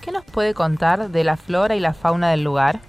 ¿Qué nos puede contar de la flora y la fauna del lugar?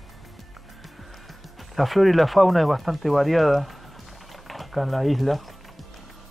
La flora y la fauna es bastante variada acá en la isla.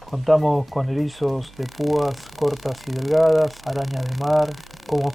Contamos con erizos de púas cortas y delgadas, arañas de mar. Como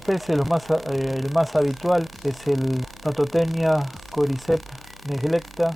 más, eh, el más habitual es el Nototenia coricep neglecta.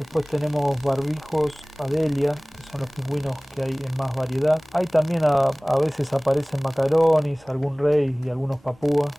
Después tenemos barbijos adelia, que son los pingüinos que hay en más variedad. Hay también a, a veces aparecen macaronis, algún rey y algunos papúas.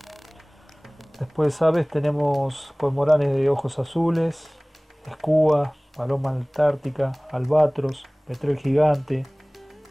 Después aves tenemos cormoranes de ojos azules, escúa, paloma antártica, albatros, petrel gigante,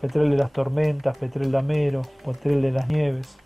petrel de las tormentas, petrel damero, petrel de las nieves.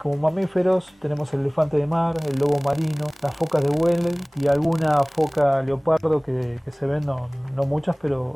Como mamíferos tenemos el elefante de mar, el lobo marino, las focas de Weddell y alguna foca leopardo que, se ven, no, muchas, pero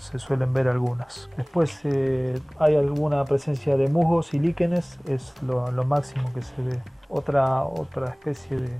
se, suelen ver algunas. Después eh, hay alguna presencia de musgos y líquenes, es lo, máximo que se ve. Otra, otra especie de,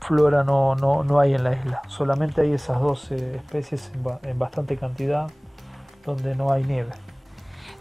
flora no, no, no, hay en la isla. Solamente hay esas dos especies en, en, bastante cantidad donde no hay nieve.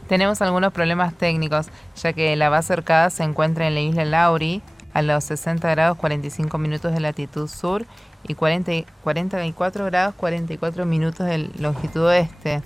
Tenemos algunos problemas técnicos, ya que la base Orcada se encuentra en la isla Lauri, a los 60 grados 45 minutos de latitud sur y 40, 44 grados 44 minutos de longitud oeste.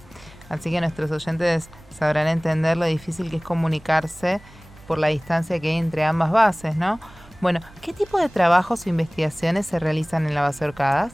Así que nuestros oyentes sabrán entender lo difícil que es comunicarse por la distancia que hay entre ambas bases, ¿no? Bueno, ¿qué tipo de trabajos o investigaciones se realizan en la base Orcadas?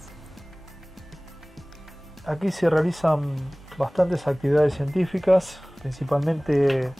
Aquí se realizan bastantes actividades científicas, principalmente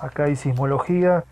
acá hay sismología,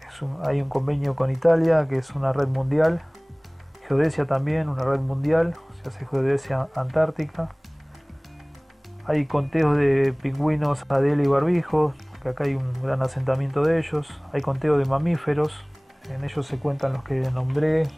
hay un convenio con Italia que es una red mundial, geodesia también, una red mundial, se hace geodesia antártica. Hay conteos de pingüinos, adela y barbijos, que acá hay un gran asentamiento de ellos. Hay conteo de mamíferos, en ellos se cuentan los que nombré,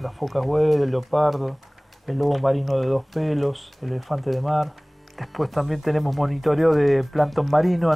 la foca huevo, el leopardo, el lobo marino de dos pelos, el elefante de mar, Después también tenemos monitoreo de plancton marino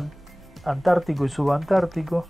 antártico y subantártico.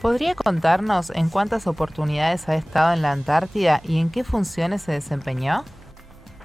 ¿Podría contarnos en cuántas oportunidades ha estado en la Antártida y en qué funciones se desempeñó?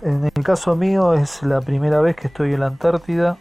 En el caso mío es la primera vez que estoy en la Antártida.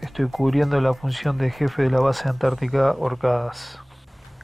Estoy cubriendo la función de jefe de la base antártica Orcadas.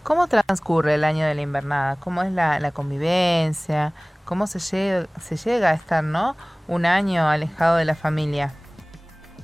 ¿Cómo transcurre el año de la invernada? ¿Cómo es la, convivencia? ¿Cómo se llega, a estar, no? un año alejado de la familia.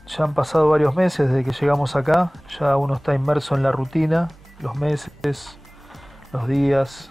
Ya han pasado varios meses desde que llegamos acá, ya uno está inmerso en la rutina, los meses, los días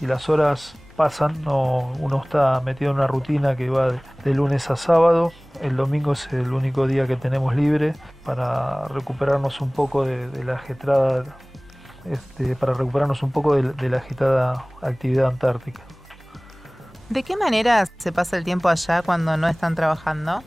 y las horas pasan, no, uno está metido en una rutina que va de, lunes a sábado, el domingo es el único día que tenemos libre para recuperarnos un poco de, la agitada, este, para recuperarnos un poco de la agitada actividad antártica. ¿De qué manera se pasa el tiempo allá cuando no están trabajando?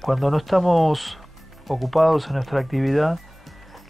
Cuando no estamos ocupados en nuestra actividad,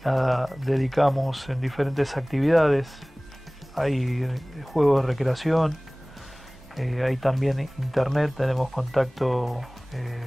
la dedicamos en diferentes actividades. Hay juegos de recreación, eh, hay también internet, tenemos contacto eh,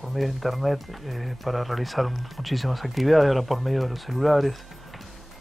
por medio de internet eh, para realizar muchísimas actividades, ahora por medio de los celulares.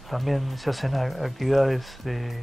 También se hacen actividades de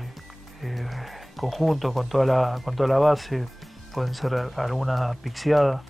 conjunto con toda la, con toda la base, pueden ser alguna pixiada.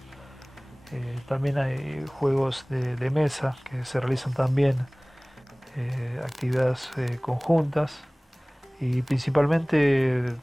Eh, también hay juegos de, mesa que se realizan también, eh, actividades eh, conjuntas y principalmente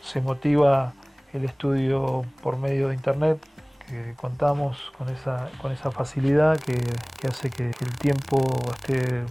se motiva el estudio por medio de internet que contamos con esa, con esa facilidad que, que hace que el tiempo esté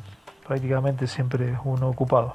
prácticamente siempre uno ocupado.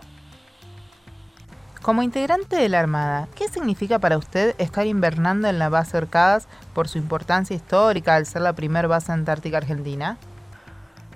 Como integrante de la Armada, ¿qué significa para usted estar invernando en la base Orcadas por su importancia histórica al ser la primera base antártica argentina?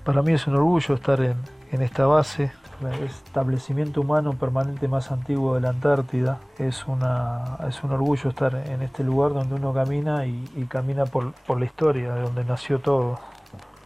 Para mí es un orgullo estar en, esta base, el establecimiento humano permanente más antiguo de la Antártida. Es, una, es un orgullo estar en este lugar donde uno camina y, camina por, la historia, de donde nació todo.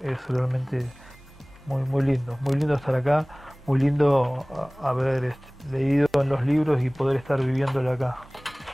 Es realmente muy, muy lindo, muy lindo estar acá muy lindo haber leído en los libros y poder estar viviéndolo acá.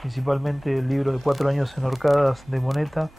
Principalmente el libro de cuatro años en Orcadas de Moneta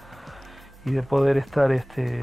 y de poder estar este,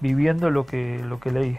viviendo lo que, lo que leí,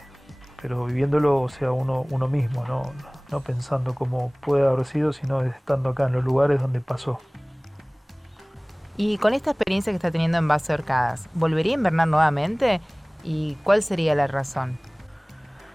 pero viviéndolo o sea uno, uno mismo, ¿no? no pensando cómo puede haber sido, sino estando acá en los lugares donde pasó. Y con esta experiencia que está teniendo en base a Orcadas, ¿volvería a invernar nuevamente? ¿Y cuál sería la razón?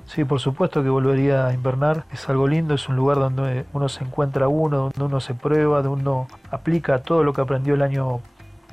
Sí, por supuesto que volvería a invernar. Es algo lindo, es un lugar donde uno se encuentra uno, donde uno se prueba, donde uno aplica todo lo que aprendió el año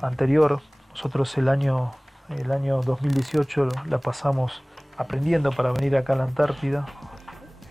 anterior. Nosotros el año, el año 2018 la pasamos aprendiendo para venir acá a la Antártida.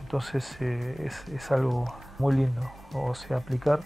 Entonces eh, es, es algo muy lindo, o sea, aplicar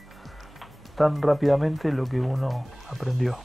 tan rápidamente lo que uno aprendió.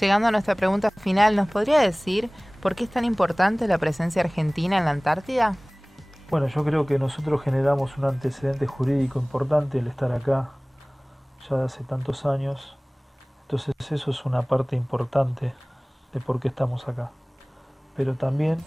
Llegando a nuestra pregunta final, ¿nos podría decir por qué es tan importante la presencia argentina en la Antártida? Bueno, yo creo que nosotros generamos un antecedente jurídico importante el estar acá ya de hace tantos años. Entonces eso es una parte importante de por qué estamos acá. Pero también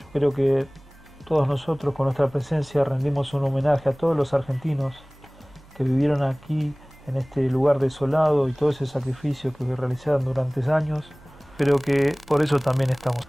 yo creo que todos nosotros con nuestra presencia rendimos un homenaje a todos los argentinos que vivieron aquí en este lugar desolado y todo ese sacrificio que realizaron durante años, pero que por eso también estamos.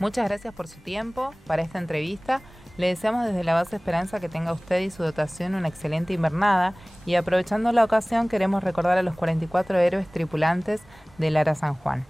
Muchas gracias por su tiempo para esta entrevista. Le deseamos desde la base Esperanza que tenga usted y su dotación una excelente invernada y aprovechando la ocasión queremos recordar a los 44 héroes tripulantes del Ara San Juan.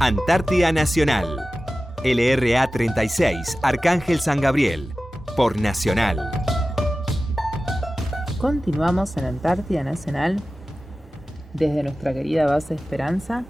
Antártida Nacional. LRA 36, Arcángel San Gabriel. Por Nacional. Continuamos en Antártida Nacional desde nuestra querida base Esperanza.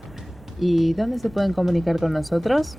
¿Y dónde se pueden comunicar con nosotros?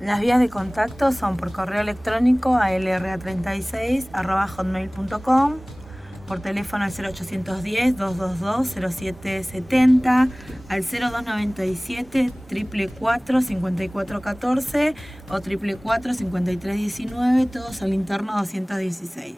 Las vías de contacto son por correo electrónico a lra36.hotmail.com, por teléfono al 0810-222-0770, al 0297 444 5414 o 444 5319, todos al interno 216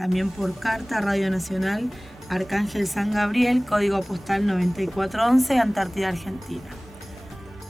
también por carta Radio Nacional Arcángel San Gabriel, código postal 9411, Antártida, Argentina.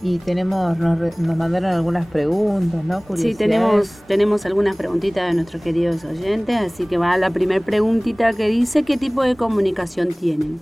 Y tenemos, nos, mandaron algunas preguntas, ¿no? Sí, tenemos, tenemos algunas preguntitas de nuestros queridos oyentes, así que va la primera preguntita que dice, ¿qué tipo de comunicación tienen?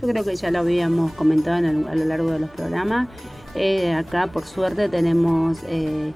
Yo creo que ya lo habíamos comentado a lo largo de los programas. Eh, acá, por suerte, tenemos eh,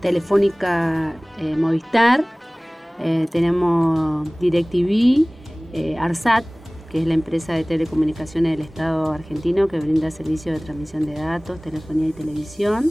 Telefónica eh, Movistar, eh, tenemos DirecTV, eh, ARSAT, que es la empresa de telecomunicaciones del Estado argentino que brinda servicios de transmisión de datos, telefonía y televisión.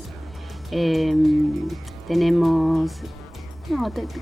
Em, tenemos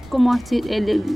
como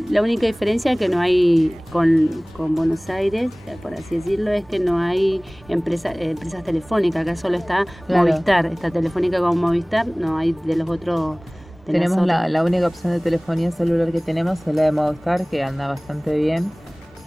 la única diferencia que no hay con, Buenos Aires, por así decirlo, es que no hay empresa, empresas telefónicas, acá solo está Movistar, está telefónica con Movistar, no hay de los otros tenemos la, la, única opción de telefonía celular que tenemos es la de Movistar, que anda bastante bien.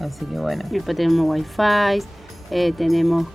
Así que bueno. Y después tenemos Wi-Fi, eh, tenemos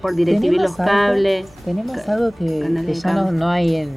por DirecTV los cables. Tenemos algo que, ya no, no, hay en,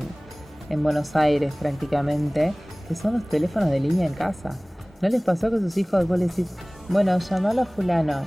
en Buenos Aires prácticamente, que son los teléfonos de línea en casa. ¿No les pasó que sus hijos vos les decís, bueno, llamalo a fulano?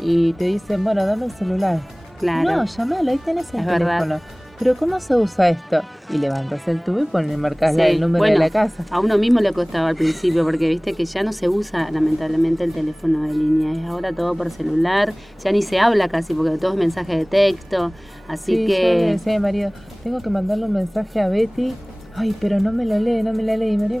Y te dicen, bueno, dame el celular. Claro. No, llamalo, ahí tenés el teléfono pero ¿cómo se usa esto? Y levantas el tubo y pones, marcas el número de la casa. A uno mismo le costaba al principio, porque viste que ya no se usa lamentablemente el teléfono de línea, es ahora todo por celular, ya ni se habla casi, porque todo es mensaje de texto, así que... Yo le decía a mi marido, tengo que mandarle un mensaje a Betty, ay, pero no me lo lee, no me la lee, y María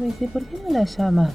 me dice, ¿por qué no la llamas?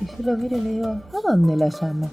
Y yo lo miro y le digo, ¿a dónde la llamo?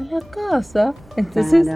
A la casa. Entonces,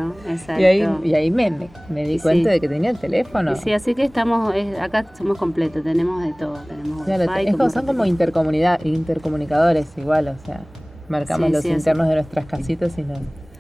y ahí, y ahí me, me, di cuenta de que tenía el teléfono. Sí, así que estamos, acá somos completos, tenemos de todo. Tenemos claro, son como intercomunidad, intercomunicadores igual, o sea, marcamos los internos de nuestras casitas y no.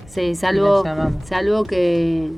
Sí, salvo, salvo que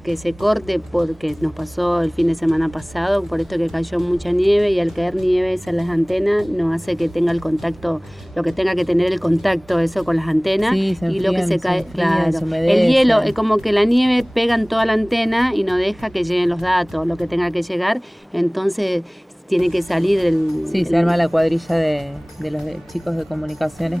que se corte porque nos pasó el fin de semana pasado, por esto que cayó mucha nieve y al caer nieve en las antenas no hace que tenga el contacto, lo que tenga que tener el contacto eso con las antenas y lo que se, cae, claro, el hielo es como que la nieve pega en toda la antena y no deja que lleguen los datos, lo que tenga que llegar, entonces tiene que salir el... Sí, se arma la cuadrilla de, los chicos de comunicaciones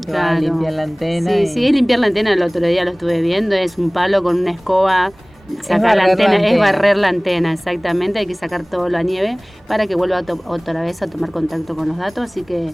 que van a limpiar la antena. Sí, sí, limpiar la antena, el otro día lo estuve viendo, es un palo con una escoba sacar la antena, es barrer la antena, exactamente, hay que sacar toda la nieve para que vuelva otra vez a tomar contacto con los datos, así que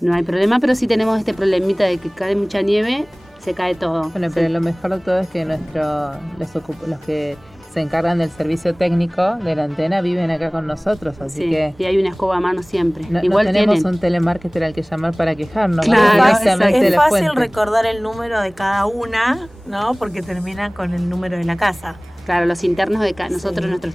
no hay problema, pero sí tenemos este problemita de que cae mucha nieve, se cae todo. Bueno, pero lo mejor de todo es que nuestro, los, los que se encargan del servicio técnico de la antena viven acá con nosotros, así Sí, que y hay una escoba a mano siempre. no, no tenemos tienen. un telemarketer al que llamar para quejarnos. Claro, es fácil fuente. recordar el número de cada una, ¿no? Porque termina con el número de la casa. Claro, los internos de cada, nosotros, Sí. nuestros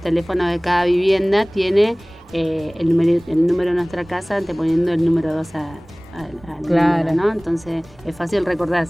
teléfonos de cada vivienda tiene eh, el, número, el número de nuestra casa anteponiendo el número 2 a, a- al Claro. número, ¿no? Entonces es fácil recordar.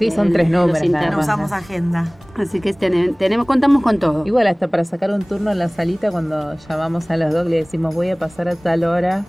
Sí, son tres números nada más. usamos agenda. Así que ten- tenemos, contamos con todo. Igual hasta para sacar un turno en la salita cuando llamamos a los dos le decimos voy a pasar a tal hora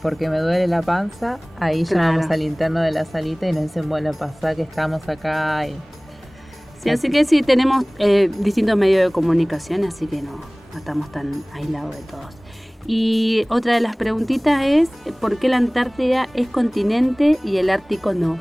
porque me duele la panza, ahí Claro. llamamos al interno de la salita y nos dicen bueno pasá que estamos acá y Sí, así que sí, tenemos eh, distintos medios de comunicación, así que no, no estamos tan aislados de todos. Y otra de las preguntitas es, ¿por qué la Antártida es continente y el Ártico no?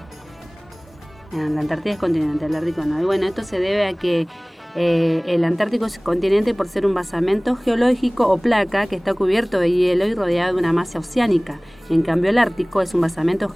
La Antártida es continente, el Ártico no. Y bueno, esto se debe a que eh, el Antártico es continente por ser un basamento geológico o placa que está cubierto de hielo y rodeado de una masa oceánica. En cambio, el Ártico es un basamento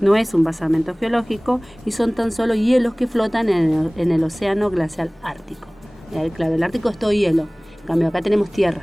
no es un basamento geológico y son tan solo hielos que flotan en el, en el océano glacial ártico. Eh, claro, el Ártico es todo hielo. En cambio, acá tenemos tierra.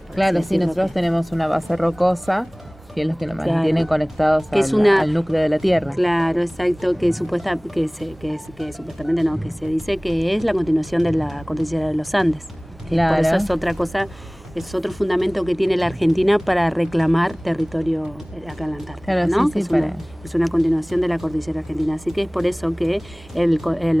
claro, sí, nosotros que- tenemos una base rocosa que es los que nos Claro. mantienen conectados Que al, es una- al núcleo de la Tierra. Claro, exacto, que supuesta, que se, que, es- que supuestamente no, que se dice que es la continuación de la cordillera de los Andes. Claro. Por eso es otra cosa, es otro fundamento que tiene la Argentina para reclamar territorio eh, acá en la Antártida, Claro, ¿no? sí, sí, es, una, para- es una continuación de la cordillera argentina, así que es por eso que el, el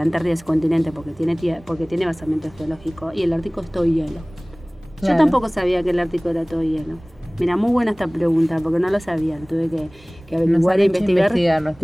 Antártida es continente, porque tiene tie- porque tiene basamento geológico y el Ártico es todo hielo. Yo tampoco sabía que el Ártico era todo hielo. Mira, muy buena esta pregunta, porque no lo sabía. Tuve que, que averiguar e hecho investigar.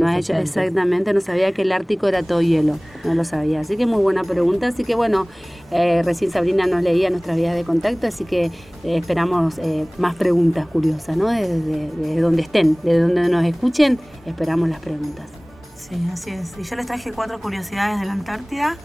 ha hecho- exactamente, no sabía que el Ártico era todo hielo. No lo sabía. Así que muy buena pregunta. Así que bueno, eh, recién Sabrina nos leía nuestras vías de contacto, así que eh, esperamos eh, más preguntas curiosas, ¿no? Desde de, de donde estén, de donde nos escuchen, esperamos las preguntas. Sí, así es. Y yo les traje cuatro curiosidades de la Antártida,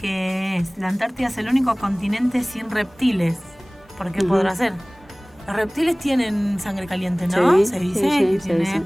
que es, la Antártida es el único continente sin reptiles. ¿Por qué podrá ser? Los reptiles tienen sangre caliente, ¿no? Sí, se dice sí, que tiene-.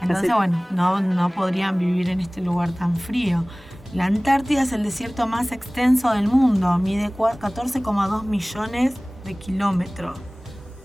Entonces, Así- bueno, no, no podrían vivir en este lugar tan frío. La Antártida es el desierto más extenso del mundo, mide cua- 14,2 millones de kilómetros.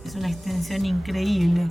Es una extensión increíble.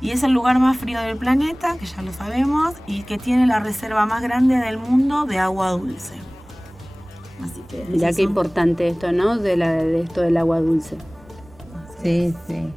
Y es el lugar más frío del planeta, que ya lo sabemos, y que tiene la reserva más grande del mundo de agua dulce. Así que Mirá qué importante esto, ¿no? De, la, de esto del agua dulce. Sí, sí.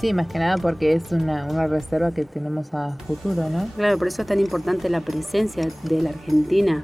Sí, más que nada porque es una, una reserva que tenemos a futuro, ¿no? Claro, por eso es tan importante la presencia de la Argentina,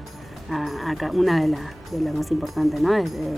a- acá, una de las de las más importantes, ¿no? Es de, de-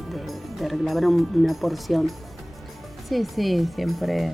de reclamar un- una porción. Sí, sí, siempre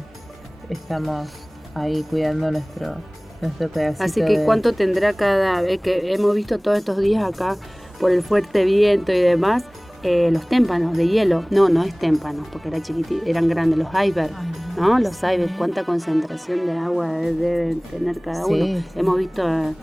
estamos ahí cuidando nuestro, nuestro pedacito. Así que de- cuánto tendrá cada vez que hemos visto todos estos días acá por el fuerte viento y demás, eh, los témpanos de hielo. No, no es témpanos, porque era eran grandes, los iceberg, Ay, ¿no? Los sí. iceberg, cuánta concentración de agua de- deben tener cada Sí, uno. sí. Hemos visto eh,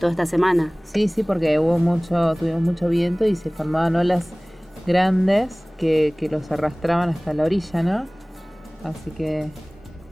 toda esta semana. Sí, sí, porque hubo mucho, tuvimos mucho viento y se formaban olas grandes que, que los arrastraban hasta la orilla, ¿no? Así que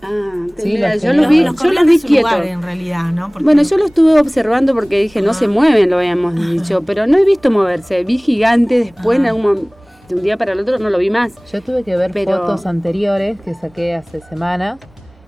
Ah, Sí, mira, los yo los vi, Los yo los vi quietos. lugar, en realidad, ¿no? Porque- Bueno, yo lo estuve observando porque dije, no Ah. se mueven, lo habíamos dicho, pero no he visto moverse. Vi gigante después, en Ah. algún de un día para el otro, no lo vi más. yo tuve que ver Pero- fotos anteriores que saqué hace semanas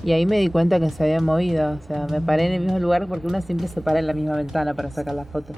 y ahí me di cuenta que se habían movido. O sea, me paré en el mismo lugar porque uno siempre se para en la misma ventana para sacar las fotos.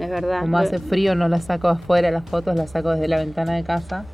Es verdad. Como hace frío no las saco afuera las fotos, las saco desde la ventana de casa.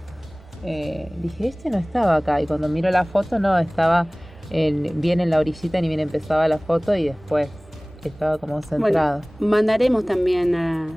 Eh, dije, este no estaba acá. Y cuando miro la foto, no, estaba en- bien en la orillita, ni bien empezaba la foto y después estaba como centrado. Bueno, mandaremos también a-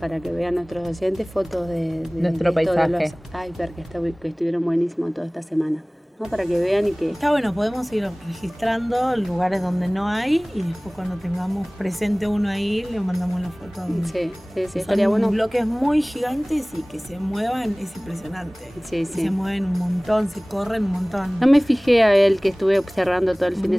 para que vean nuestros docentes fotos de, de- Nuestro de esto de paisaje. los iceberg que, está- que estuvieron buenísimos toda esta semana. ¿No? Para que vean y que... Está bueno, podemos ir registrando lugares donde no hay y después cuando tengamos presente uno ahí le mandamos la foto. Sí, sí, sí, estaría bueno. bloques muy gigantes y que se muevan es impresionante. Sí, sí. Se mueven un montón, se corren un montón. No me fijé a él que estuve observando todo el fin de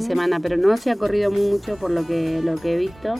semana, pero no se ha corrido mucho por lo que lo que he visto,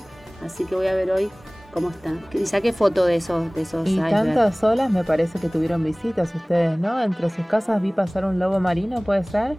así que voy a ver hoy cómo está. Y saqué foto de esos de esos Y iceberg. tantas olas me parece que tuvieron visitas ustedes, ¿no? Entre sus casas vi pasar un lobo marino, ¿puede ser?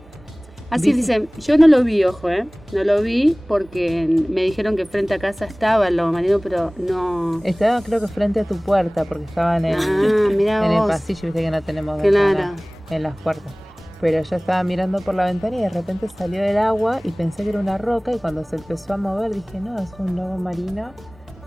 Así ¿Viste? dice, yo no lo vi, ojo, ¿eh? No lo vi porque me dijeron que frente a casa estaba el lobo marino, pero no... Estaba creo que frente a tu puerta porque estaban en, Ah, mirá en el pasillo, viste que no tenemos Claro. en las puertas. Pero yo estaba mirando por la ventana y de repente salió del agua y pensé que era una roca y cuando se empezó a mover dije, no, es un lobo marino.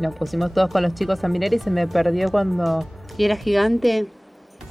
Nos pusimos todos con los chicos a mirar y se me perdió cuando... ¿Y era gigante?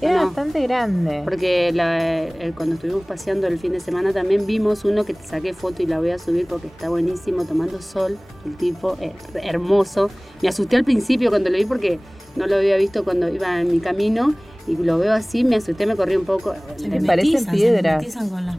Era bastante grande. Porque la, cuando estuvimos paseando el fin de semana también vimos uno que te saqué foto y la voy a subir porque está buenísimo, tomando sol, el tipo, eh, hermoso. Me asusté al principio cuando lo vi porque no lo había visto cuando iba en mi camino y lo veo así, me asusté, me corrí un poco. Me parecen piedras.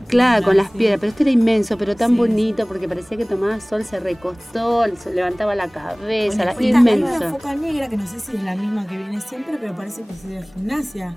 claro, con las piedras, pero este era inmenso, pero tan bonito porque parecía que tomaba sol, se recostó, levantaba la cabeza, la, inmenso. Hay una foca negra que no sé si es la misma que viene siempre, pero parece que es de gimnasia.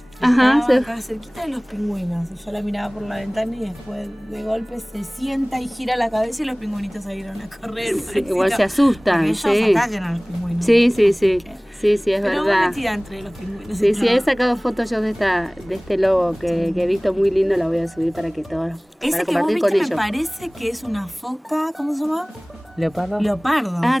Ajá, se... acá cerquita de los pingüinos. Yo la miraba por la ventana y después de golpe se sienta y gira la cabeza y los pingüinitos salieron a correr. igual se asustan. Ellos sí. atacan a los pingüinos. Sí, sí, sí. Sí, sí, es Pero verdad. entre los pingüinos. Sí, sí, he sacado fotos yo de esta, de este lobo que, que, he visto muy lindo, la voy a subir para que todos Ese para que compartir vos viste con me ellos. parece que es una foca, ¿cómo se llama? Leopardo. Leopardo. Ah,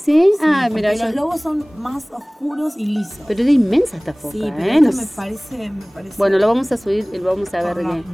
¿sí? ah, mira, los lobos son más oscuros y lisos. Pero era inmensa esta foca, sí, pero ¿eh? esto me parece, me parece. Bueno, lo vamos a subir y vamos a ver qué.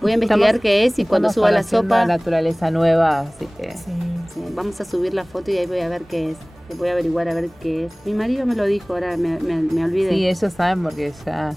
Voy a investigar Estamos- qué es y cuando suba la sopa, naturaleza nueva, así que... Sí. sí, vamos a subir la foto y ahí voy a ver qué es. Voy a averiguar a ver qué es. Mi marido me lo dijo, ahora me, me, me olvidé. Sí, ellos saben porque ya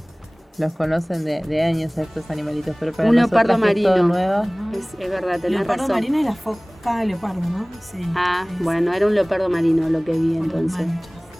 los conocen de, de años a estos animalitos, pero para Un leopardo que es todo marino. nuevo, es, es verdad, tenés Leopardo razón. marino es la foca leopardo, ¿no? Sí. Ah, Es bueno, era un leopardo marino lo que vi entonces.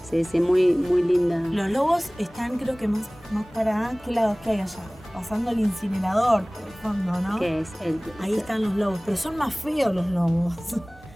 Sí, sí, muy, muy linda. Los lobos están creo que más, más para qué lado que hay allá, pasando el incinerador por el fondo, ¿no? ¿Qué es? El, Ahí están los lobos, pero son más feos los lobos.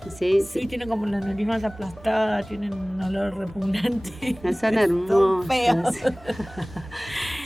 Sí, Sí, sí. tienen como la nariz más aplastada, tienen un olor repugnante. Son Son hermosos. feos.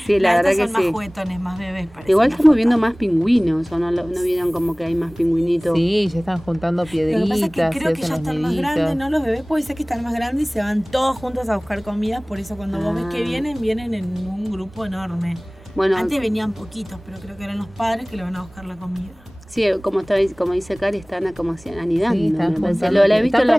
Sí, la Las verdad que son más sí. juguetones, más bebés. Igual las estamos viendo más pingüinos, o no, lo- no vieron como que hay más pingüinitos. sí, ya están juntando Lo que piedritas, pasa es que creo que ya están más grandes, ¿no? Los bebés puede ser que están más grandes y se van todos juntos a buscar comida, por eso cuando vos ves que Ah. vienen, vienen en un grupo enorme. Bueno, Antes venían poquitos, pero creo que eran los padres que le van a buscar la comida. sí, como, está, como dice Cari, están como anidando. Sí, están juntando, Lo- la he visto están la-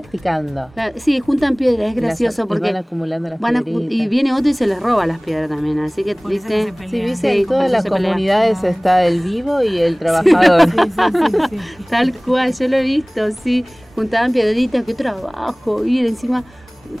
practicando. la- sí, juntan piedras, es gracioso Las- porque van acumulando las van a- y viene otro y se les roba las piedras también, así que Por viste, que se. Sí, viste, Sí, en todas las se pelea. comunidades está el vivo y el trabajador. Sí, sí, sí, sí. tal cual, yo lo he visto, sí, juntaban piedritas, qué trabajo, y encima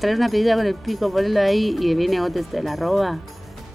traer una piedrita con el pico, ponerlo ahí y viene otro y te la roba.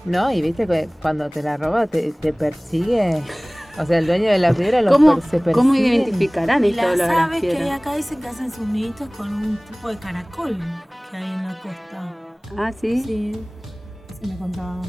No, y viste que cuando te la roba te, te persigue. O sea, el dueño de la piedra lo ¿Cómo, per- se persigue. ¿Cómo identificarán Y esto las de las aves que hay acá dicen que hacen sus niditos con un tipo de caracol que hay en la costa. Ah, sí, Sí, sí me contaban.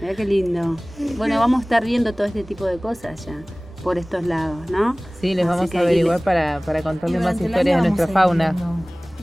Mira qué lindo. Bueno, vamos a estar viendo todo este tipo de cosas ya por estos lados, ¿no? Sí, les Así vamos a averiguar le- para, para contarles más historias de nuestra fauna.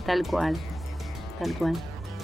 Tal cual, tal cual.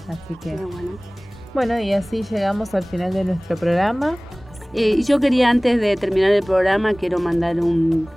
Así que, Pero bueno. Bueno, y así llegamos al final de nuestro programa. Eh, yo quería antes de terminar el programa, quiero mandar un,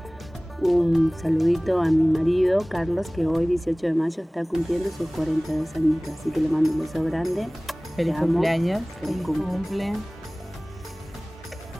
un saludito a mi marido, Carlos, que hoy, 18 de mayo, está cumpliendo sus 42 añitos. Así que le mando un beso grande. Feliz cumpleaños. Feliz Feliz cumple. cumple.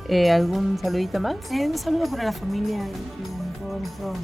Eh, ¿Algún saludito más? Eh, un saludo para la familia y, y a todos nuestros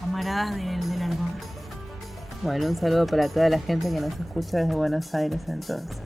camaradas del, del Argón. Bueno, un saludo para toda la gente que nos escucha desde Buenos Aires entonces.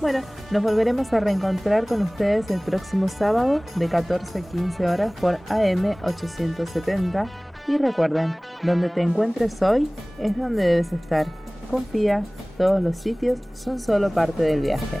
Bueno, nos volveremos a reencontrar con ustedes el próximo sábado de 14 a 15 horas por AM 870. Y recuerden, donde te encuentres hoy es donde debes estar. Confía, todos los sitios son solo parte del viaje.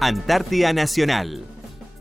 Antártida Nacional.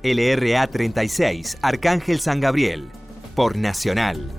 LRA 36, Arcángel San Gabriel. Por Nacional.